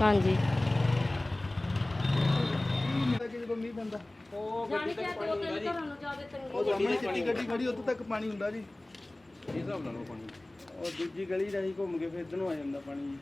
ਹਾਂਜੀ। ਉਹ ਸਾਹਮਣੇ ਚਿੱਟੀ ਗੱਡੀ ਖੜੀ ਉੱਥੇ ਤੱਕ ਪਾਣੀ ਹੁੰਦਾ ਜੀ। ਉਹ ਦੂਜੀ ਗਲੀ ਰਾਹੀਂ ਘੁੰਮ ਕੇ ਫਿਰ ਇੱਧਰ ਨੂੰ ਆ ਜਾਂਦਾ ਪਾਣੀ ਜੀ।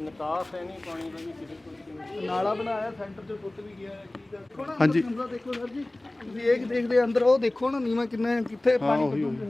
ਨਿਕਾਸ ਹੈ ਨਹੀਂ ਪਾਣੀ ਦਾ ਵੀ ਕਿਸੇ ਕੋਲ ਨਾਲਾ ਬਣਾਇਆ ਸੈਂਟਰ ਚ ਪੁੱਤ ਵੀ ਗਿਆ ਹੈ ਕੀ ਦਾ ਦੇਖੋ ਨਾ ਹਾਂਜੀ। ਕਮਰਾ ਦੇਖੋ ਸਰ ਜੀ ਤੁਸੀਂ ਇਹ ਦੇਖਦੇ ਅੰਦਰ ਉਹ ਦੇਖੋ ਨਾ ਨੀਵਾ ਕਿੰਨਾ ਹੈ, ਕਿੱਥੇ ਪਾਣੀ ਉਹੀ, ਕੱਢੂਗਾ।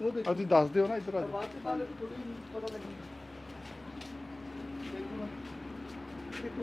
ਉਹ। ਦੇਖੋ। ਅਸੀਂ ਦੱਸ ਦਿਓ ਨਾ ਇੱਧਰ ਆ ਜਾਓ।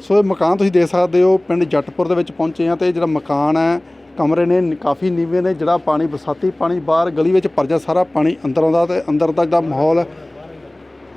ਸੋ ਇਹ ਮਕਾਨ ਤੁਸੀਂ ਦੇਖ ਸਕਦੇ ਹੋ ਪਿੰਡ ਜੱਟਪੁਰ ਦੇ ਵਿੱਚ ਪਹੁੰਚੇ ਆ ਤੇ ਜਿਹੜਾ ਮਕਾਨ ਹੈ ਕਮਰੇ ਨੇ ਕਾਫੀ ਨੀਵੇਂ ਨੇ ਜਿਹੜਾ ਪਾਣੀ ਬਰਸਾਤੀ ਪਾਣੀ ਬਾਹਰ ਗਲੀ ਵਿੱਚ ਭਰ ਜਾ ਸਾਰਾ ਪਾਣੀ ਅੰਦਰ ਆਉਂਦਾ ਤੇ ਅੰਦਰ ਦਾ ਜਿਹੜਾ ਮਾਹੌਲ। ਹੈ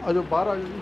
ਆਜੋ ਬਾਹਰ ਆਜੋ ਜੀ।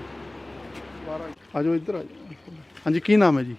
ਬਾਹਰ ਆਜੋ। ਇੱਧਰ ਆਜੋ। ਹਾਂਜੀ ਕੀ ਨਾਮ ਹੈ ਜੀ?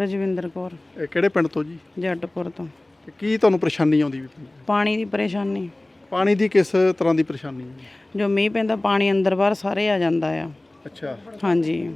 ਰਜਵਿੰਦਰ ਕੌਰ ਇਹ ਕਿਹੜੇ ਪਿੰਡ ਤੋਂ ਜੀ? ਜੱਟਪੁਰ ਤੋਂ। ਤੇ ਕੀ ਤੁਹਾਨੂੰ ਪਰੇਸ਼ਾਨੀ ਆਉਂਦੀ ਵੀ ਪਾਣੀ ਦੀ ਪਰੇਸ਼ਾਨੀ। ਪਾਣੀ ਦੀ ਕਿਸ ਤਰ੍ਹਾਂ ਦੀ ਪਰੇਸ਼ਾਨੀ ਹੈ? ਜੋ ਮੀਂਹ ਪੈਂਦਾ ਪਾਣੀ ਅੰਦਰ ਬਾਹਰ ਸਾਰੇ ਆ ਜਾਂਦਾ ਆ। ਅੱਛਾ। ਹਾਂਜੀ।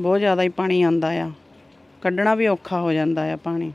ਬਹੁਤ ਜ਼ਿਆਦਾ ਹੀ ਪਾਣੀ ਆਂਦਾ ਆ। ਕੱਢਣਾ ਵੀ ਔਖਾ ਹੋ ਜਾਂਦਾ ਆ ਪਾਣੀ।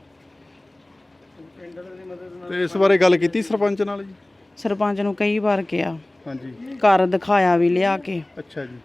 ਤੇ ਇਸ ਬਾਰੇ ਗੱਲ ਕੀਤੀ ਸਰਪੰਚ ਨਾਲ ਜੀ? ਸਰਪੰਚ ਨੂੰ ਕਈ ਵਾਰ ਕਿਹਾ। ਹਾਂਜੀ। ਘਰ ਦਿਖਾਇਆ ਵੀ ਲਿਆ ਕੇ। ਅੱਛਾ ਜੀ।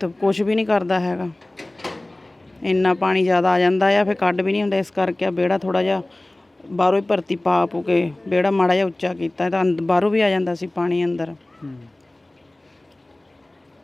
ਤੇ ਕੁਝ ਵੀ ਨਹੀਂ ਕਰਦਾ ਹੈਗਾ। ਇੰਨਾ ਪਾਣੀ ਜ਼ਿਆਦਾ ਆ ਜਾਂਦਾ ਆ ਫਿਰ ਕੱਢ ਵੀ ਨਹੀਂ ਹੁੰਦਾ। ਇਸ ਕਰਕੇ ਆ ਵਿਹੜਾ ਥੋੜਾ ਜਿਹਾ ਬਾਹਰੋਂ ਹੀ ਭਰਤੀ ਪਾ ਪੂ ਕੇ ਵਿਹੜਾ ਮਾੜਾ ਜਿਹਾ ਉੱਚਾ ਕੀਤਾ। ਤਾਂ ਅੰਦ- ਬਾਹਰੋਂ ਵੀ ਆ ਜਾਂਦਾ ਸੀ ਪਾਣੀ ਅੰਦਰ।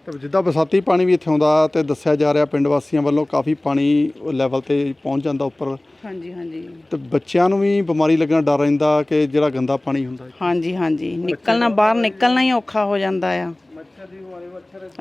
ਤੇ ਜਿੱਦਾਂ ਬਰਸਾਤੀ ਪਾਣੀ ਵੀ ਇੱਥੇ ਆਉਂਦਾ ਤੇ ਦੱਸਿਆ ਜਾ ਰਿਹਾ ਪਿੰਡ ਵਾਸੀਆਂ ਵੱਲੋਂ ਕਾਫੀ ਪਾਣੀ ਲੈਵਲ ਤੇ ਪਹੁੰਚ ਜਾਂਦਾ ਉੱਪਰ। ਹਾਂਜੀ ਹਾਂਜੀ। ਤੇ ਬੱਚਿਆਂ ਨੂੰ ਵੀ ਬਿਮਾਰੀ ਲੱਗਣ ਦਾ ਡਰ ਰਹਿੰਦਾ ਕਿ ਜਿਹੜਾ ਗੰਦਾ ਪਾਣੀ ਹੁੰਦਾ। ਹਾਂਜੀ ਹਾਂਜੀ। ਨਿਕਲਣਾ ਬਾਹਰ ਨਿਕਲਣਾ ਹੀ ਔਖਾ ਹੋ ਜਾਂਦਾ ਆ।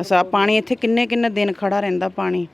ਅਸਾ ਪਾਣੀ ਇੱਥੇ ਕਿੰਨੇ ਕਿੰਨੇ ਦਿਨ ਖੜਾ ਰਹਿੰਦਾ ਪਾਣੀ?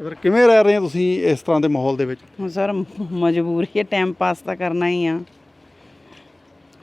ਤੇ ਫਿਰ ਕਿਵੇਂ ਰਹਿ ਰਹੇ ਹੋ ਤੁਸੀਂ ਇਸ ਤਰ੍ਹਾਂ ਦੇ ਮਾਹੌਲ ਦੇ ਵਿੱਚ? ਹੁਣ ਸਰ ਮਜਬੂਰੀ ਹੈ ਟਾਈਮ ਪਾਸ ਤਾਂ ਕਰਨਾ ਹੀ ਆ।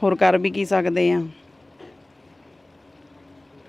ਹੋਰ ਕਰ ਵੀ ਕੀ ਸਕਦੇ ਆ?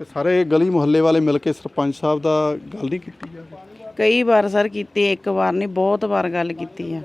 ਤੇ ਸਾਰੇ ਗਲੀ ਮੁਹੱਲੇ ਵਾਲੇ ਮਿਲ ਕੇ ਸਰਪੰਚ ਸਾਹਿਬ ਦਾ ਗੱਲ ਨਹੀਂ ਕੀਤੀ ਜਾ ਕਈ ਵਾਰ ਸਰ ਕੀਤੀ ਇੱਕ ਵਾਰ ਨਹੀਂ ਬਹੁਤ ਵਾਰ ਗੱਲ ਕੀਤੀ ਆ।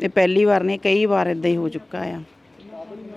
ਇਹ ਪਹਿਲੀ ਵਾਰ ਨਹੀਂ ਕਈ ਵਾਰ ਇਦਾਂ ਹੀ ਹੋ ਚੁੱਕਾ ਆ।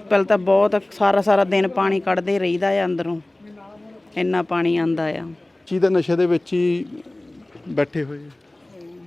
ਪਹਿਲਾਂ ਤਾਂ ਬਹੁਤ ਸਾਰਾ ਸਾਰਾ ਦਿਨ ਪਾਣੀ ਕੱਢਦੇ ਰਹੀਦਾ ਆ ਅੰਦਰੋਂ। ਇੰਨਾ ਪਾਣੀ ਆਂਦਾ ਆ। ਚੀਜ਼ ਦੇ ਨਸ਼ੇ ਦੇ ਵਿੱਚ ਹੀ ਬੈਠੇ ਹੋਏ ਆ।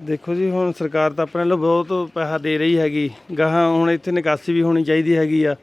ਦੇਖੋ ਜੀ ਹੁਣ ਸਰਕਾਰ ਤਾਂ ਆਪਣੇ ਵੱਲੋਂ ਬਹੁਤ ਪੈਸਾ ਦੇ ਰਹੀ ਹੈਗੀ। ਗਾਹਾਂ ਹੁਣ ਇੱਥੇ ਨਿਕਾਸੀ ਵੀ ਹੋਣੀ ਚਾਹੀਦੀ ਹੈਗੀ ਆ।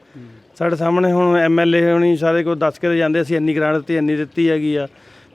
ਸਾਡੇ ਸਾਹਮਣੇ ਹੁਣ ਐਮਐਲਏ ਹੋਣੀ, ਸਾਰੇ ਕੋਲ ਦੱਸ ਕੇ ਜਾਂਦੇ, ਅਸੀਂ ਇੰਨੀ ਗ੍ਰਾਂਟ ਦਿੱਤੀ, ਇੰਨੀ ਦਿੱਤੀ ਹੈਗੀ ਆ।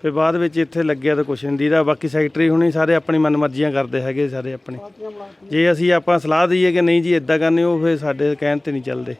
ਫਿਰ ਬਾਅਦ ਵਿੱਚ ਇੱਥੇ ਲੱਗਿਆ ਤਾਂ ਕੁਛ ਨਹੀਂ ਦੀਦਾ, ਬਾਕੀ ਸੈਕਟਰੀ ਹੁਣੀ ਸਾਰੇ ਆਪਣੀ ਮਨਮਰਜ਼ੀਆਂ ਕਰਦੇ ਹੈਗੇ ਸਾਰੇ ਆਪਣੇ। ਜੇ ਅਸੀਂ ਆਪਾਂ ਸਲਾਹ ਦਈਏ ਕਿ ਨਹੀਂ ਜੀ ਇਦਾਂ ਕਰਨੀ, ਉਹ ਫਿਰ ਸਾਡੇ ਕਹਿਣ ਤੇ ਨਹੀਂ ਚੱਲਦੇ।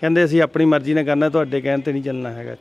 ਕਹਿੰਦੇ ਅਸੀਂ ਆਪਣੀ ਮਰਜ਼ੀ ਨਾਲ ਕਰਨਾ, ਤੁਹਾਡੇ ਕਹਿਣ ਤੇ ਨਹੀਂ ਚੱਲਣਾ ਹੈਗਾ।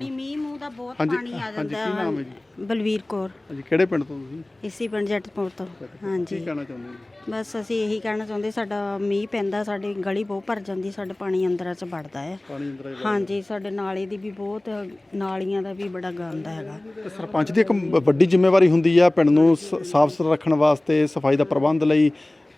ਵੀ ਮੀਂਹ ਮੂੰਹ ਦਾ ਬਹੁਤ ਹਾਂਜੀ, ਪਾਣੀ ਆ ਹਾਂਜੀ, ਜਾਂਦਾ ਕੀ ਨਾਮ ਹੈ ਜੀ? ਬਲਵੀਰ ਕੌਰ। ਹਾਂਜੀ ਕਿਹੜੇ ਪਿੰਡ ਤੋਂ ਤੁਸੀਂ? ਇਸੀ ਪਿੰਡ ਜੱਟਪੁਰ ਤੋਂ ਹਾਂਜੀ ਕੀ ਕਹਿਣਾ ਚਾਹੁੰਦੇ ਹੋ? ਬਸ ਅਸੀਂ ਇਹੀ ਕਹਿਣਾ ਚਾਹੁੰਦੇ ਸਾਡਾ ਮੀਂਹ ਪੈਂਦਾ ਸਾਡੀ ਗਲੀ ਬਹੁਤ ਭਰ ਜਾਂਦੀ ਸਾਡਾ ਪਾਣੀ ਅੰਦਰਾਂ ਚ ਵੜਦਾ ਹੈ ਪਾਣੀ ਅੰਦਰ ਆਈ ਹਾਂਜੀ ਸਾਡੇ ਨਾਲੇ ਦੀ ਵੀ ਬਹੁਤ ਨਾਲੀਆਂ ਦਾ ਵੀ ਬੜਾ ਗੰਦ ਹੈਗਾ। ਤੇ ਸਰਪੰਚ ਦੀ ਇੱਕ ਮ- ਵੱਡੀ ਜ਼ਿੰਮੇਵਾਰੀ ਹੁੰਦੀ ਆ ਪਿੰਡ ਨੂੰ ਸਾਫ਼ ਸੁਥਰਾ ਰੱਖਣ ਵਾਸਤੇ ਸਫ਼ਾਈ ਦਾ ਪ੍ਰਬੰਧ ਲਈ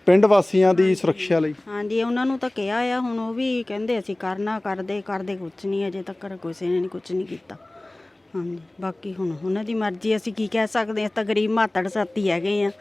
ਪਿੰਡ ਵਾਸੀਆਂ ਦੀ ਸੁਰੱਖਿਆ ਲਈ। ਹਾਂਜੀ ਉਹਨਾਂ ਨੂੰ ਤਾਂ ਕਿਹਾ ਆ ਹੁਣ ਉਹ ਵੀ ਕਹਿੰਦੇ ਅਸੀਂ ਕਰਨਾ ਕਰਦੇ ਕਰਦੇ ਕੁਝ ਨਹੀਂ ਅਜੇ ਤੱਕ ਕਿਸੇ ਨੇ ਨਹੀਂ ਕੁਝ ਨਹੀਂ ਕੀਤਾ। ਹਾਂਜੀ ਬਾਕੀ ਹੁਣ ਉਹਨਾਂ ਦੀ ਮਰਜ਼ੀ ਅਸੀਂ ਕੀ ਕਹਿ ਸਕਦੇ ਹਾਂ ਅਸੀਂ ਤਾਂ ਗਰੀਬ ਮਾਤੜ ਸਾਥੀ ਹੈਗੇ ਆ।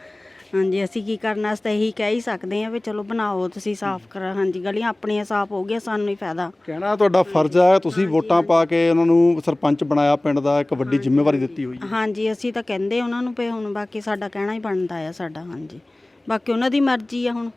ਹਾਂਜੀ ਅਸੀਂ ਕੀ ਕਰਨਾ ਅਸੀਂ ਤਾਂ ਇਹੀ ਕਹਿ ਹੀ ਸਕਦੇ ਆ ਵੀ ਚਲੋ ਬਣਾਓ ਤੁਸੀਂ ਸਾਫ਼ ਕਰ ਹਾਂਜੀ ਗਲੀਆਂ ਆਪਣੀਆਂ ਸਾਫ਼ ਹੋ ਗਈਆਂ ਸਾਨੂੰ ਹੀ ਫਾਇਦਾ। ਕਹਿਣਾ ਤੁਹਾਡਾ ਫਰਜ਼ ਹੈ ਤੁਸੀਂ ਵੋਟਾਂ ਪਾ ਕੇ ਉਹਨਾਂ ਨੂੰ ਸਰਪੰਚ ਬਣਾਇਆ ਪਿੰਡ ਦਾ ਇੱਕ ਵੱਡੀ ਜ਼ਿੰਮੇਵਾਰੀ ਦਿੱਤੀ ਹੋਈ ਹੈ। ਹਾਂਜੀ ਅਸੀਂ ਤਾਂ ਕਹਿੰਦੇ ਉਹਨਾਂ ਨੂੰ ਪਏ ਹੁਣ ਬਾਕੀ ਸਾਡਾ ਕਹਿਣਾ ਹੀ ਬਣਦਾ ਆ ਸਾਡਾ ਹਾਂਜੀ। ਬਾਕੀ ਉਹਨਾਂ ਦੀ ਮਰਜ਼ੀ ਆ ਹੁਣ।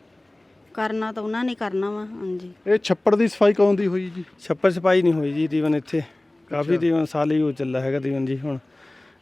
ਕਰਨਾ ਤਾਂ ਉਹਨਾਂ ਨੇ ਕਰਨਾ ਵਾ ਹਾਂਜੀ। ਇਹ ਛੱਪੜ ਦੀ ਸਫ਼ਾਈ ਕਦੋਂ ਦੀ ਹੋਈ ਜੀ? ਛੱਪਰ ਛਪਾਈ ਨਹੀਂ ਹੋਈ ਜੀ ਤੀਵਨ ਇੱਥੇ। ਕਾਫੀ ਤੀਵਨ ਸਾਲ ਹੀ ਹੋ ਚੱਲਾ ਹੈਗਾ ਤੀਵਨ ਜੀ ਹੁਣ।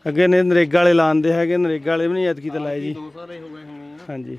ਅੱਗੇ ਨੇ ਨਰੇਗਾ ਵਾਲੇ ਲਾਉਂਦੇ ਹੈਗੇ ਨਰੇਗਾ ਵਾਲੇ ਵੀ ਨਹੀਂ ਐਤਕੀ ਤਾਂ ਲਾਏ ਜੀ। ਹਾਂਜੀ।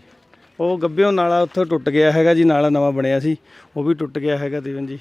ਉਹ ਗੱਬਿਓ ਨਾਲਾ ਉੱਥੋਂ ਟੁੱਟ ਗਿਆ ਹੈਗਾ ਜੀ ਨਾਲਾ ਨਵਾਂ ਬਣਿਆ ਸੀ। ਉਹ ਵੀ ਟੁੱਟ ਗਿਆ ਹੈਗਾ ਤੀਵਨ ਜੀ।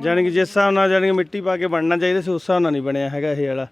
ਜਾਣੀ ਕਿ ਜਿਸ ਹਿਸਾਬ ਨਾਲ ਜਾਣੀ ਕਿ ਮਿੱਟੀ ਪਾ ਕੇ ਬਣਨਾ ਚਾਹੀਦਾ ਸੀ ਉਸ ਹਿਸਾਬ ਨਾਲ ਨਹੀਂ ਬਣਿਆ ਹੈਗਾ ਇਹ ਵਾਲਾ।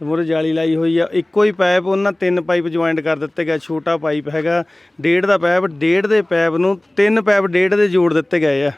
ਤੇ ਮੂਹਰੇ ਜਾਲੀ ਲਾਈ ਹੋਈ ਆ। ਇੱਕੋ ਹੀ ਪਾਈਪ ਉਹਨਾਂ ਤਿੰਨ ਪਾਈਪ ਜੁਆਇੰਟ ਕਰ ਦਿੱਤੇ ਗਏ ਛੋਟਾ ਪਾਈਪ ਹੈਗਾ। ਡੇਢ ਦਾ ਪਾਈਪ ਡੇਢ ਦੇ ਪਾਈਪ ਨੂੰ ਤਿੰਨ ਪਾਈਪ ਡੇਢ ਦੇ ਜੋੜ ਦਿੱਤੇ ਗਏ ਆ।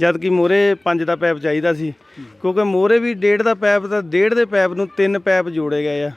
ਜਦ ਕਿ ਮੋਰੇ ਪੰਜ ਦਾ ਪਾਈਪ ਚਾਹੀਦਾ ਸੀ। ਕਿਉਂਕਿ ਮੋਰੇ ਵੀ ਡੇਢ ਦਾ ਪਾਈਪ ਤਾਂ ਡੇਢ ਦੇ ਪਾਈਪ ਨੂੰ ਤਿੰਨ ਪਾਈਪ ਜੋੜੇ ਗਏ ਆ।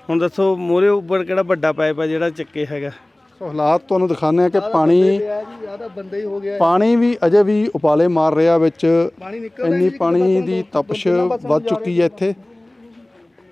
ਹੁਣ ਦੱਸੋ ਮੋਰੇ ਉੱਪਰ ਕਿਹੜਾ ਵੱਡਾ ਪਾਈਪ ਆ ਜਿਹੜਾ ਚੱਕੇ ਹੈਗਾ? ਸੋ ਹਾਲਾਤ ਤੁਹਾਨੂੰ ਦਿਖਾਉਂਦੇ ਆ ਕਿ ਪਾਣੀ ਪਾਣੀ ਵੀ ਅਜੇ ਵੀ ਉਪਾਲੇ ਮਾਰ ਰਿਹਾ ਵਿੱਚ। ਇੰਨੀ ਪਾਣੀ ਦੀ ਤਪਸ਼ ਵੱਧ ਚੁੱਕੀ ਹੈ ਇੱਥੇ।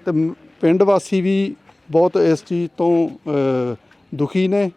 ਤੇ ਪਿੰਡ ਵਾਸੀ ਵੀ ਬਹੁਤ ਇਸ ਚੀਜ਼ ਤੋਂ ਦੁਖੀ ਨੇ।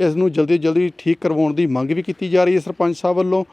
ਇਸ ਨੂੰ ਜਲਦੀ ਜਲਦੀ ਠੀਕ ਕਰਵਾਉਣ ਦੀ ਮੰਗ ਵੀ ਕੀਤੀ ਜਾ ਰਹੀ ਹੈ ਸਰਪੰਚ ਸਾਹਿਬ ਵੱਲੋਂ।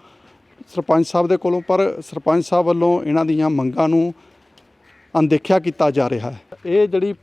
ਸਰਪੰਚ ਸਾਹਿਬ ਦੇ ਕੋਲੋਂ, ਪਰ ਸਰਪੰਚ ਸਾਹਿਬ ਵੱਲੋਂ ਇਹਨਾਂ ਦੀਆਂ ਮੰਗਾਂ ਨੂੰ ਅਣਦੇਖਿਆ ਕੀਤਾ ਜਾ ਰਿਹਾ ਹੈ। ਇਹ ਜਿਹੜੀ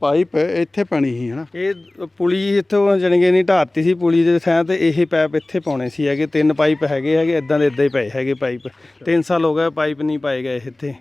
ਪਾਈਪ ਇੱਥੇ ਪੈਣੀ ਸੀ ਹੈ ਨਾ ਇਹ ਪੁਲੀ ਇੱਥੋਂ ਜਾਣੀ ਕਿ ਨਹੀਂ ਢਾਤੀ ਸੀ ਪੁਲੀ ਦੇ ਥਾਂ ਤੇ, ਇਹ ਪਾਈਪ ਇੱਥੇ ਪਾਉਣੇ ਸੀ ਹੈਗੇ। ਤਿੰਨ ਪਾਈਪ ਹੈਗੇ ਹੈਗੇ ਇਦਾਂ ਦੇ ਇਦਾਂ ਹੀ ਪਏ ਹੈਗੇ ਪਾਈਪ। ਤਿੰਨ ਸਾਲ ਹੋ ਗਏ ਪਾਈਪ ਨਹੀਂ ਪਾਏ ਗਏ ਇੱਥੇ।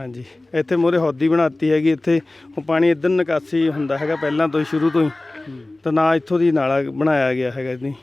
ਹਾਂਜੀ। ਇੱਥੇ ਮੋਰੇ ਹੌਦੀ ਬਣਾਤੀ ਹੈਗੀ ਇੱਥੇ ਉਹ ਪਾਣੀ ਇੱਧਰ ਨਿਕਾਸੀ ਹੁੰਦਾ ਹੈਗਾ ਪਹਿਲਾਂ ਤੋਂ ਹੀ ਸ਼ੁਰੂ ਤੋਂ ਹੀ। ਤਾਂ ਨਾ ਇੱਥੋਂ ਦੀ ਨਾਲਾ ਬਣਾਇਆ ਗਿਆ ਹੈਗਾ ਨਹੀਂ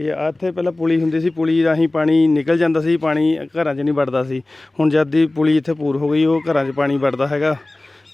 ਇਹ ਇੱਥੇ ਪਹਿਲਾਂ ਪੁਲੀ ਹੁੰਦੀ ਸੀ ਪੁਲੀ ਰਾਹੀਂ ਪਾਣੀ ਨਿਕਲ ਜਾਂਦਾ ਸੀ ਪਾਣੀ ਘਰਾਂ 'ਚ ਨਹੀਂ ਵੜਦਾ ਸੀ। ਹੁਣ ਜਦ ਦੀ ਪੁਲੀ ਇੱਥੇ ਪੂਰ ਹੋ ਗਈ ਉਹ ਘਰਾਂ 'ਚ ਪਾਣੀ ਵੜਦਾ ਹੈਗਾ।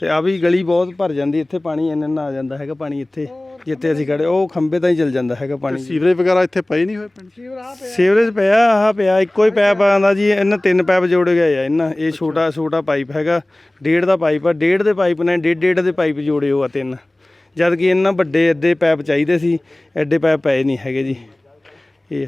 ਤੇ ਆ ਵੀ ਗਲੀ ਬਹੁਤ ਭਰ ਜਾਂਦੀ ਇੱਥੇ ਪਾਣੀ ਇੰਨਾ ਨਾ ਆ ਜਾਂਦਾ ਹੈਗਾ ਪਾਣੀ ਇੱਥੇ। ਜਿੱਥੇ ਅਸੀਂ ਖੜੇ ਉਹ ਖੰਬੇ ਤਾਂ ਹੀ ਚਲ ਜਾਂਦਾ ਹੈਗਾ ਪਾਣੀ ਸੀਵਰੇਜ ਵਗੈਰਾ ਇੱਥੇ ਪਏ ਨਹੀਂ ਹੋਏ ਪਿੰਡ? ਸੀਵਰੇਜ ਪਿਆ ਆਹ ਪਿਆ ਇੱਕੋ ਹੀ ਪੈਪ ਆਉਂਦਾ ਜੀ ਇਹਨਾਂ ਤਿੰਨ ਪੈਪ ਜੋੜੇ ਗਏ ਆ ਇਹਨਾਂ ਇਹ ਛੋਟਾ ਛੋਟਾ ਪਾਈਪ ਹੈਗਾ ਡੇਢ ਦਾ ਪਾਈਪ ਆ ਡੇਢ ਦੇ ਪਾਈਪ ਨੇ ਡੇਢ ਡੇਢ ਦੇ ਪਾਈਪ ਜੋੜੇ ਹੋ ਆ ਤਿੰਨ। ਜਦ ਕਿ ਇਹਨਾਂ ਵੱਡੇ ਅੱਧੇ ਪੈਪ ਚਾਹੀਦੇ ਸੀ ਐਡੇ ਪੈਪ ਪਏ ਨਹੀਂ ਹੈਗੇ ਜੀ। ਇਹ।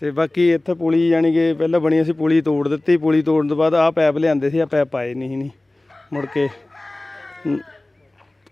ਤੇ ਬਾਕੀ ਇੱਥੇ ਪੁਲੀ ਯਾਨੀ ਕਿ ਪਹਿਲਾਂ ਬਣੀ ਸੀ ਪੁਲੀ ਤੋੜ ਦਿੱਤੀ ਪੁਲੀ ਤੋੜਨ ਤੋਂ ਬਾਅਦ ਆਹ ਪੈਪ ਲਿਆਂਦੇ ਸੀ ਆ ਪੈਪ ਪਾਏ ਨਹੀਂ ਨਹੀਂ। ਮੁੜ ਕੇ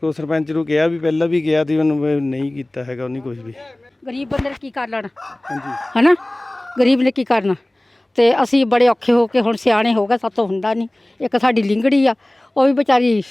ਕੋ ਸਰਪੰਚ ਨੂੰ ਕਿਹਾ ਵੀ ਪਹਿਲਾਂ ਵੀ ਕਿਹਾ ਸੀ ਉਹਨੂੰ ਨਹੀਂ ਕੀਤਾ ਹੈਗਾ ਉਹਨੇ ਕੁਝ ਵੀ। ਗਰੀਬ ਬੰਦੇ ਨੇ ਕੀ ਕਰ ਲੈਣਾ? ਹਾਂਜੀ। ਹਨਾ? ਗਰੀਬ ਨੇ ਕੀ ਕਰਨਾ? ਤੇ ਅਸੀਂ ਬੜੇ ਔਖੇ ਹੋ ਕੇ ਹੁਣ ਸਿਆਣੇ ਹੋ ਗਏ ਸਾਤੋਂ ਹੁੰਦਾ ਨਹੀਂ। ਇੱਕ ਸਾਡੀ ਲਿੰਗੜੀ ਆ ਉਹ ਵੀ ਵਿਚਾਰੀ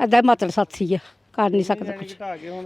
ਐਦਾਂ ਮਤਲ ਸਾਥੀ ਆ ਕਰ ਨਹੀਂ ਸਕਦਾ ਕੁਝ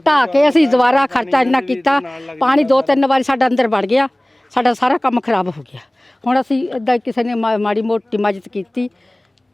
ਢਾਹ ਕੇ ਅਸੀਂ ਦੁਬਾਰਾ ਖਰਚਾ ਇੰਨਾ ਕੀਤਾ ਪਾਣੀ ਦੋ ਤਿੰਨ ਵਾਰੀ ਸਾਡਾ ਅੰਦਰ ਵੜ ਗਿਆ ਸਾਡਾ ਸਾਰਾ ਕੰਮ ਖਰਾਬ ਹੋ ਗਿਆ। ਹੁਣ ਅਸੀਂ ਇਦਾਂ ਕਿਸੇ ਨੇ ਮਾੜੀ ਮੋਟੀ ਮਦਦ ਕੀਤੀ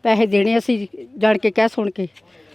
ਪੈਸੇ ਦੇਣੇ ਅਸੀਂ ਜਾਣ ਕੇ ਕਹਿ ਸੁਣ ਕੇ।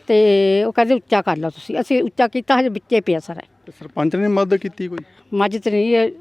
ਤੇ ਉਹ ਕਹਿੰਦੇ ਉੱਚਾ ਕਰ ਲਓ ਤੁਸੀਂ। ਅਸੀਂ ਉੱਚਾ ਕੀਤਾ ਹਜੇ ਵਿੱਚੇ ਪਿਆ ਸਾਰਾ। ਤੇ ਸਰਪੰਚ ਨੇ ਮਦਦ ਕੀਤੀ ਕੋਈ? ਮਦਦ ਨਹੀਂ ਇਹ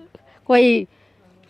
ਕੋਈ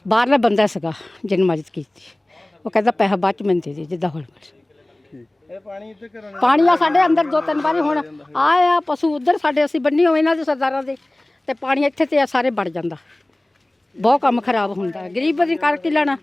ਬਾਹਰਲਾ ਬੰਦਾ ਸੀਗਾ ਜਿਹਨੇ ਮਦਦ ਕੀਤੀ। ਉਹ ਕਹਿੰਦਾ ਪੈਸਾ ਬਾਅਦ ਚ ਮੈਨੂੰ ਦੇ ਦੇ ਜਿੱਦਾਂ ਹੁਣ ਪਾਣੀ ਆ ਸਾਡੇ ਅੰਦਰ ਦੋ ਤਿੰਨ ਵਾਰੀ ਹੁਣ। ਆਇਆ ਪਸ਼ੂ ਉਧਰ ਸਾਡੇ ਅਸੀਂ ਬੰਨੀ ਹੋਏ ਇਹਨਾਂ ਦੇ ਸਰਦਾਰਾਂ ਦੇ। ਤੇ ਪਾਣੀ ਇੱਥੇ ਤੇ ਆ ਸਾਰੇ ਵੜ ਜਾਂਦਾ। ਬਹੁਤ ਕੰਮ ਖਰਾਬ ਹੁੰਦਾ। ਹੈ। ਗਰੀਬ ਬੰਦੇ ਕਰ ਕੀ ਲੈਣਾ?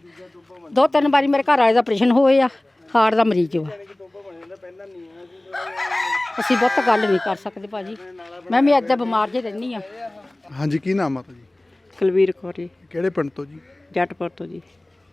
ਦੋ ਤਿੰਨ ਵਾਰੀ ਮੇਰੇ ਘਰ ਵਾਲੇ ਦਾ ਆਪਰੇਸ਼ਨ ਹੋਏ ਆ ਹਾਰਟ ਦਾ ਮਰੀਜ਼ ਵਾ। ਅਸੀਂ ਬਹੁਤ ਗੱਲ ਨਹੀਂ ਕਰ ਸਕਦੇ ਭਾਜੀ। ਮੈਂ ਵੀ ਅੱਜ ਬਿਮਾਰ ਜੇ ਰਹਿੰਦੀ ਆ ਹਾਂਜੀ ਕੀ ਨਾਮ ਆ ਜੀ ਕੁਲਵੀਰ ਕੌਰ ਜੀ। ਕਿਹੜੇ ਪਿੰਡ ਤੋਂ ਜੀ? ਜੱਟਪੁਰ ਤੋਂ ਜੀ।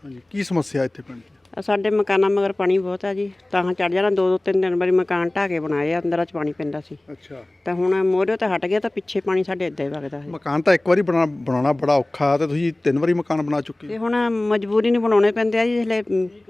ਹਾਂਜੀ ਕੀ ਸਮੱਸਿਆ ਇੱਥੇ ਪਿੰਡ ਆਹ ਸਾਡੇ ਮਕਾਨਾਂ ਮਗਰ ਪਾਣੀ ਬਹੁਤ ਆ ਜੀ। ਤਾਂ ਚੜ ਜਾਣਾ ਦੋ ਦੋ ਤਿੰਨ ਤਿੰਨ ਵਾਰੀ ਮਕਾਨ ਢਾਹ ਕੇ ਬਣਾਏ ਆ ਅੰਦਰਾਂ ਚ ਪਾਣੀ ਪੈਂਦਾ ਸੀ। ਅੱਛਾ। ਤਾਂ ਹੁਣ ਮੋਹਰੇ ਤਾਂ ਹਟ ਗਿਆ ਤਾਂ ਪਿੱਛੇ ਪਾਣੀ ਸਾਡੇ ਇੱਦਾਂ ਹੀ ਵਗਦਾ ਹੈ। ਮਕਾਨ ਤਾਂ ਇੱਕ ਵਾਰੀ ਬਣਾ ਬਣਾਉਣਾ ਬੜਾ ਔਖਾ ਤੇ ਤੁਸੀਂ ਤਿੰਨ ਵਾਰੀ ਮਕਾਨ ਬਣਾ ਚੁੱਕੇ ਤੇ ਹੁਣ ਮਜਬੂਰੀ ਨੂੰ ਬਣਾਉਣੇ ਪੈਂਦੇ ਆ ਜੀ ਜਿਸਲੇ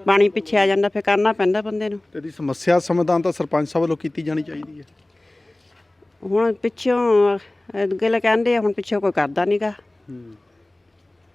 ਪਾਣੀ ਪਿੱਛੇ ਆ ਜਾਂਦਾ ਫਿਰ ਕਰਨਾ ਪੈਂਦਾ ਬੰਦੇ ਨੂੰ। ਤੇ ਇਹਦੀ ਸਮੱਸਿਆ ਸਮਾਧਾਨ ਤਾਂ ਸਰਪੰਚ ਸਾਹਿਬ ਵੱਲੋਂ ਕੀਤੀ ਜਾਣੀ ਚਾਹੀਦੀ ਹੈ। ਹੁਣ ਪਿੱਛੋਂ ਅੱਗੇ ਲੈ ਕਹਿੰਦੇ ਆ ਹੁਣ ਪਿੱਛੋਂ ਕੋਈ ਕਰਦਾ ਨਹੀਂਗਾ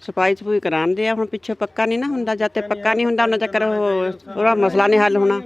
ਸਫ਼ਾਈ ਸਫੂਈ ਕਰਾਉਂਦੇ ਆ ਹੁਣ ਪਿੱਛੋਂ ਪੱਕਾ ਨਹੀਂ ਨਾ ਹੁੰਦਾ ਜਦ ਤੇ ਪੱਕਾ ਨਹੀਂ ਹੁੰਦਾ ਉਹਨਾਂ ਚੱਕਰ ਉਹ ਮਸਲਾ ਨਹੀਂ ਹੱਲ ਹੋਣਾ।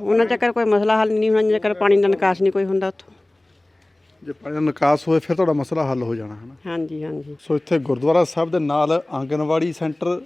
ਉਹਨਾਂ ਚੱਕਰ ਕੋਈ ਮਸਲਾ ਹੱਲ ਨਹੀਂ ਹੋਣਾ ਚੱਕਰ ਪਾਣੀ ਦਾ ਨਿਕਾਸ ਨਹੀਂ ਕੋਈ ਹੁੰਦਾ ਉੱਥੋਂ। ਜੇ ਪਾਣੀ ਦਾ ਨਿਕਾਸ ਹੋਏ ਫਿਰ ਤੁਹਾਡਾ ਮਸਲਾ ਹੱਲ ਹੋ ਜਾਣਾ ਹੈ ਨਾ ਹਾਂਜੀ ਹਾਂਜੀ। ਸੋ ਇੱਥੇ ਗੁਰਦੁਆਰਾ ਸਾਹਿਬ ਦੇ ਨਾਲ ਆਂਗਨਵਾੜੀ ਸੈਂਟਰ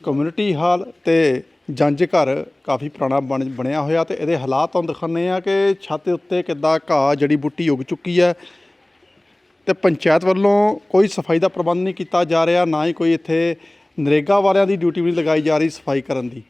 ਕਮਿਊਨਿਟੀ ਹਾਲ ਤੇ ਜੰਜ ਘਰ ਕਾਫੀ ਪੁਰਾਣਾ ਬਣ ਬਣਿਆ ਹੋਇਆ ਤੇ ਇਹਦੇ ਹਾਲਾਤ ਤੁਹਾਨੂੰ ਦਿਖਾਉਂਦੇ ਆ ਕਿ ਛੱਤ ਉੱਤੇ ਕਿੱਦਾਂ ਘਾਹ ਜੜੀ ਬੂਟੀ ਉੱਗ ਚੁੱਕੀ ਹੈ। ਤੇ ਪੰਚਾਇਤ ਵੱਲੋਂ ਕੋਈ ਸਫ਼ਾਈ ਦਾ ਪ੍ਰਬੰਧ ਨਹੀਂ ਕੀਤਾ ਜਾ ਰਿਹਾ, ਨਾ ਹੀ ਕੋਈ ਇੱਥੇ ਨਰੇਗਾ ਵਾਲਿਆਂ ਦੀ ਡਿਊਟੀ ਵੀ ਲਗਾਈ ਜਾ ਰਹੀ ਸਫ਼ਾਈ ਕਰਨ ਦੀ।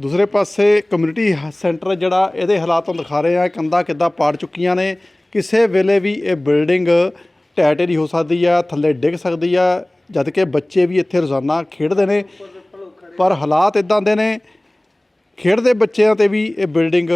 ਦੂਸਰੇ ਪਾਸੇ ਕਮਿਊਨਿਟੀ ਹ- ਸੈਂਟਰ ਜਿਹੜਾ ਇਹਦੇ ਹਾਲਾਤ ਨੂੰ ਦਿਖਾ ਰਹੇ ਆ ਕੰਧਾਂ ਕਿੱਦਾਂ ਪਾੜ ਚੁੱਕੀਆਂ ਨੇ। ਕਿਸੇ ਵੇਲੇ ਵੀ ਇਹ ਬਿਲਡਿੰਗ ਢਹਿ ਢੇਰੀ ਹੋ ਸਕਦੀ ਆ, ਥੱਲੇ ਡਿੱਗ ਸਕਦੀ ਆ ਜਦ ਕਿ ਬੱਚੇ ਵੀ ਇੱਥੇ ਰੋਜ਼ਾਨਾ ਖੇਡਦੇ ਨੇ। ਪਰ ਹਾਲਾਤ ਇਦਾਂ ਦੇ ਨੇ, ਖੇਡਦੇ ਬੱਚਿਆਂ ਤੇ ਵੀ ਇਹ ਬਿਲਡਿੰਗ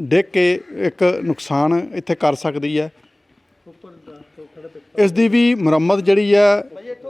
ਡਿੱਗ ਕੇ ਇੱਕ ਨੁਕਸਾਨ ਇੱਥੇ ਕਰ ਸਕਦੀ ਹੈ। ਇਸ ਦੀ ਵੀ ਮੁਰੰਮਤ ਜਿਹੜੀ ਹੈ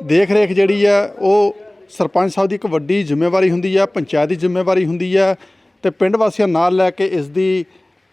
ਦੇਖ ਰੇਖ ਜਿਹੜੀ ਹੈ, ਉਹ ਸਰਪੰਚ ਸਾਹਿਬ ਦੀ ਇੱਕ ਵੱਡੀ ਜ਼ਿੰਮੇਵਾਰੀ ਹੁੰਦੀ ਹੈ, ਪੰਚਾਇਤ ਦੀ ਜ਼ਿੰਮੇਵਾਰੀ ਹੁੰਦੀ ਹੈ ਤੇ ਪਿੰਡ ਵਾਸੀਆਂ ਨਾਲ ਲੈ ਕੇ ਇਸ ਦੀ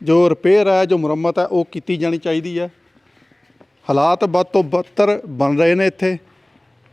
ਜੋ ਰਿਪੇਅਰ ਹੈ, ਜੋ ਮੁਰੰਮਤ ਹੈ, ਉਹ ਕੀਤੀ ਜਾਣੀ ਚਾਹੀਦੀ ਹੈ। ਹਾਲਾਤ ਵੱਧ ਤੋਂ ਬਦਤਰ ਬਣ ਰਹੇ ਨੇ ਇੱਥੇ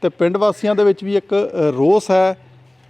ਤੇ ਪਿੰਡ ਵਾਸੀਆਂ ਦੇ ਵਿੱਚ ਵੀ ਇੱਕ ਰੋਸ ਹੈ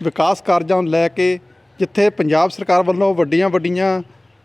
ਵਿਕਾਸ ਕਾਰਜਾਂ ਨੂੰ ਲੈ ਕੇ, ਜਿੱਥੇ ਪੰਜਾਬ ਸਰਕਾਰ ਵੱਲੋਂ ਵੱਡੀਆਂ ਵੱਡੀਆਂ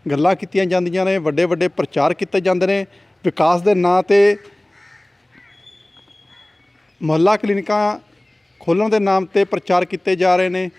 ਗੱਲਾਂ ਕੀਤੀਆਂ ਜਾਂਦੀਆਂ ਨੇ, ਵੱਡੇ ਵੱਡੇ ਪ੍ਰਚਾਰ ਕੀਤੇ ਜਾਂਦੇ ਨੇ। ਵਿਕਾਸ ਦੇ ਨਾਂ ਤੇ ਮੁਹੱਲਾ ਕਲੀਨਿਕਾਂ ਖੋਲਣ ਦੇ ਨਾਮ ਤੇ ਪ੍ਰਚਾਰ ਕੀਤੇ ਜਾ ਰਹੇ ਨੇ।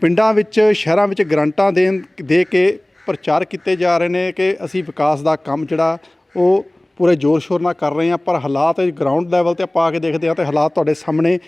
ਪਿੰਡਾਂ ਵਿੱਚ, ਸ਼ਹਿਰਾਂ ਵਿੱਚ ਗਰੰਟਾਂ ਦੇਣ, ਦੇ ਕੇ ਪ੍ਰਚਾਰ ਕੀਤੇ ਜਾ ਰਹੇ ਨੇ ਕਿ ਅਸੀਂ ਵਿਕਾਸ ਦਾ ਕੰਮ ਜਿਹੜਾ ਉਹ ਪੂਰੇ ਜ਼ੋਰ ਸ਼ੋਰ ਨਾਲ ਕਰ ਰਹੇ ਹਾਂ, ਪਰ ਹਾਲਾਤ ਗਰਾਊਂਡ ਲੈਵਲ ਤੇ ਆਪਾਂ ਆ ਕੇ ਦੇਖਦੇ ਹਾਂ ਤੇ ਹਾਲਾਤ ਤੁਹਾਡੇ ਸਾਹਮਣੇ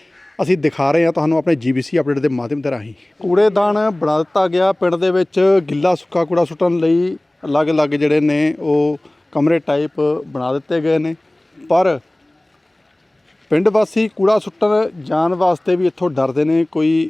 ਅਸੀਂ ਦਿਖਾ ਰਹੇ ਹਾਂ। ਤੁਹਾਨੂੰ ਆਪਣੇ ਜੀਬੀਸੀ ਅਪਡੇਟ ਦੇ ਮਾਧਿਅਮ ਦੇ ਰਾਹੀਂ। ਕੂੜੇਦਾਨ ਬਣਾ ਦਿੱਤਾ ਗਿਆ। ਪਿੰਡ ਦੇ ਵਿੱਚ ਗਿੱਲਾ ਸੁੱਕਾ ਕੂੜਾ ਸੁੱਟਣ ਲਈ ਅਲੱਗ-ਅਲੱਗ ਜਿਹੜੇ ਨੇ ਉਹ ਕਮਰੇ ਟਾਈਪ ਬਣਾ ਦਿੱਤੇ ਗਏ ਨੇ। ਪਰ ਪਿੰਡ ਵਾਸੀ ਕੂੜਾ ਸੁੱਟਣ ਜਾਣ ਵਾਸਤੇ ਵੀ ਇੱਥੋਂ ਡਰਦੇ ਨੇ ਕੋਈ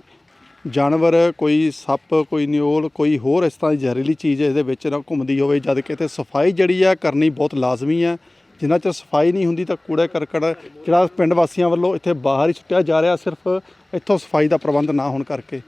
ਜਾਨਵਰ ਕੋਈ ਸੱਪ ਕੋਈ ਨਿਓਲ ਕੋਈ ਹੋਰ ਇਸ ਤਰ੍ਹਾਂ ਦੀ ਜ਼ਹਿਰੀਲੀ ਚੀਜ਼ ਇਹਦੇ ਵਿੱਚ ਨਾ ਘੁੰਮਦੀ ਹੋਵੇ ਜਦ ਕਿ ਇੱਥੇ ਸਫ਼ਾਈ ਜਿਹੜੀ ਆ ਕਰਨੀ ਬਹੁਤ ਲਾਜ਼ਮੀ ਆ। ਜਿੰਨਾ ਚਿਰ ਸਫ਼ਾਈ ਨਹੀਂ ਹੁੰਦੀ ਤਾਂ ਕੂੜਾ ਕਰਕਟ ਜਿਹੜਾ ਪਿੰਡ ਵਾਸੀਆਂ ਵੱਲੋਂ ਇੱਥੇ ਬਾਹਰ ਹੀ ਸੁੱਟਿਆ ਜਾ ਰਿਹਾ ਸਿਰਫ ਇੱਥੋਂ ਸਫ਼ਾਈ ਦਾ ਪ੍ਰਬੰਧ ਨਾ ਹੋਣ ਕਰਕੇ।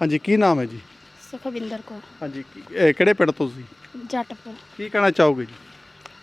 ਹਾਂਜੀ ਕੀ ਨਾਮ ਹੈ ਜੀ? ਸੁਖਵਿੰਦਰ ਕੌਰ। ਹਾਂਜੀ ਕੀ- ਇਹ ਕਿਹੜੇ ਪਿੰਡ ਤੋਂ ਤੁਸੀਂ? ਜੱਟਪੁਰ ਕੀ ਕਹਿਣਾ ਚਾਹੋਗੇ ਜੀ?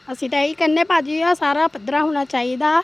ਅਸੀਂ ਤਾਂ ਇਹੀ ਕਹਿੰਦੇ ਭਾਜੀ ਆ ਸਾਰਾ ਪੱਧਰਾ ਹੋਣਾ ਚਾਹੀਦਾ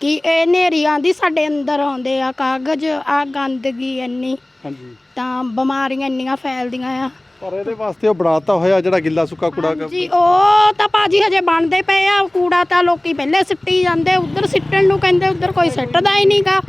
ਕਿ ਇਹ ਨੇਰੀ ਆਂਦੀ ਸਾਡੇ ਅੰਦਰ ਆਉਂਦੇ ਆ ਕਾਗਜ਼ ਆ ਗੰਦਗੀ ਇੰਨੀ ਹਾਂਜੀ। ਤਾਂ ਬਿਮਾਰੀਆਂ ਇੰਨੀਆਂ ਫੈਲਦੀਆਂ ਆ। ਪਰ ਇਹਦੇ ਵਾਸਤੇ ਉਹ ਬਣਾਤਾ ਹੋਇਆ ਜਿਹੜਾ ਗਿੱਲਾ ਸੁੱਕਾ ਕੂੜਾ ਜੀ ਉਹ ਤਾਂ ਭਾਜੀ ਹਜੇ ਬਣਦੇ ਪਏ ਆ ਕੂੜਾ ਤਾਂ ਲੋਕੀ ਪਹਿਲੇ ਸਿੱਟੀ ਜਾਂਦੇ ਉਧਰ ਸਿੱਟਣ ਨੂੰ ਕਹਿੰਦੇ ਉਧਰ ਕੋਈ ਸਿੱਟਦਾ ਹੀ ਨਹੀਂਗਾ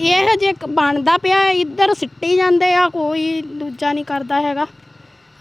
ਇਹ ਹਜੇ ਕ- ਬਣਦਾ ਪਿਆ ਇੱਧਰ ਸਿੱਟੀ ਜਾਂਦੇ ਆ ਕੋਈ ਦੂਜਾ ਨਹੀਂ ਕਰਦਾ ਹੈਗਾ।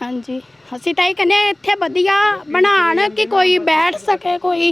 ਹਾਂਜੀ। ਅਸੀਂ ਤਾਂ ਇਹ ਕਹਿੰਦੇ ਆ ਇੱਥੇ ਵਧੀਆ ਬਣਾਉਣ ਕਿ ਕੋਈ ਬੈਠ ਸਕੇ, ਕੋਈ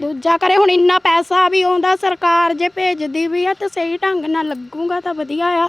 ਦੂਜਾ ਕਰੇ। ਹੁਣ ਇੰਨਾ ਪੈਸਾ ਵੀ ਆਉਂਦਾ, ਸਰਕਾਰ ਜੇ ਭੇਜਦੀ ਵੀ ਆ ਤੇ ਸਹੀ ਢੰਗ ਨਾਲ ਲੱਗੂਗਾ ਤਾਂ ਵਧੀਆ ਆ।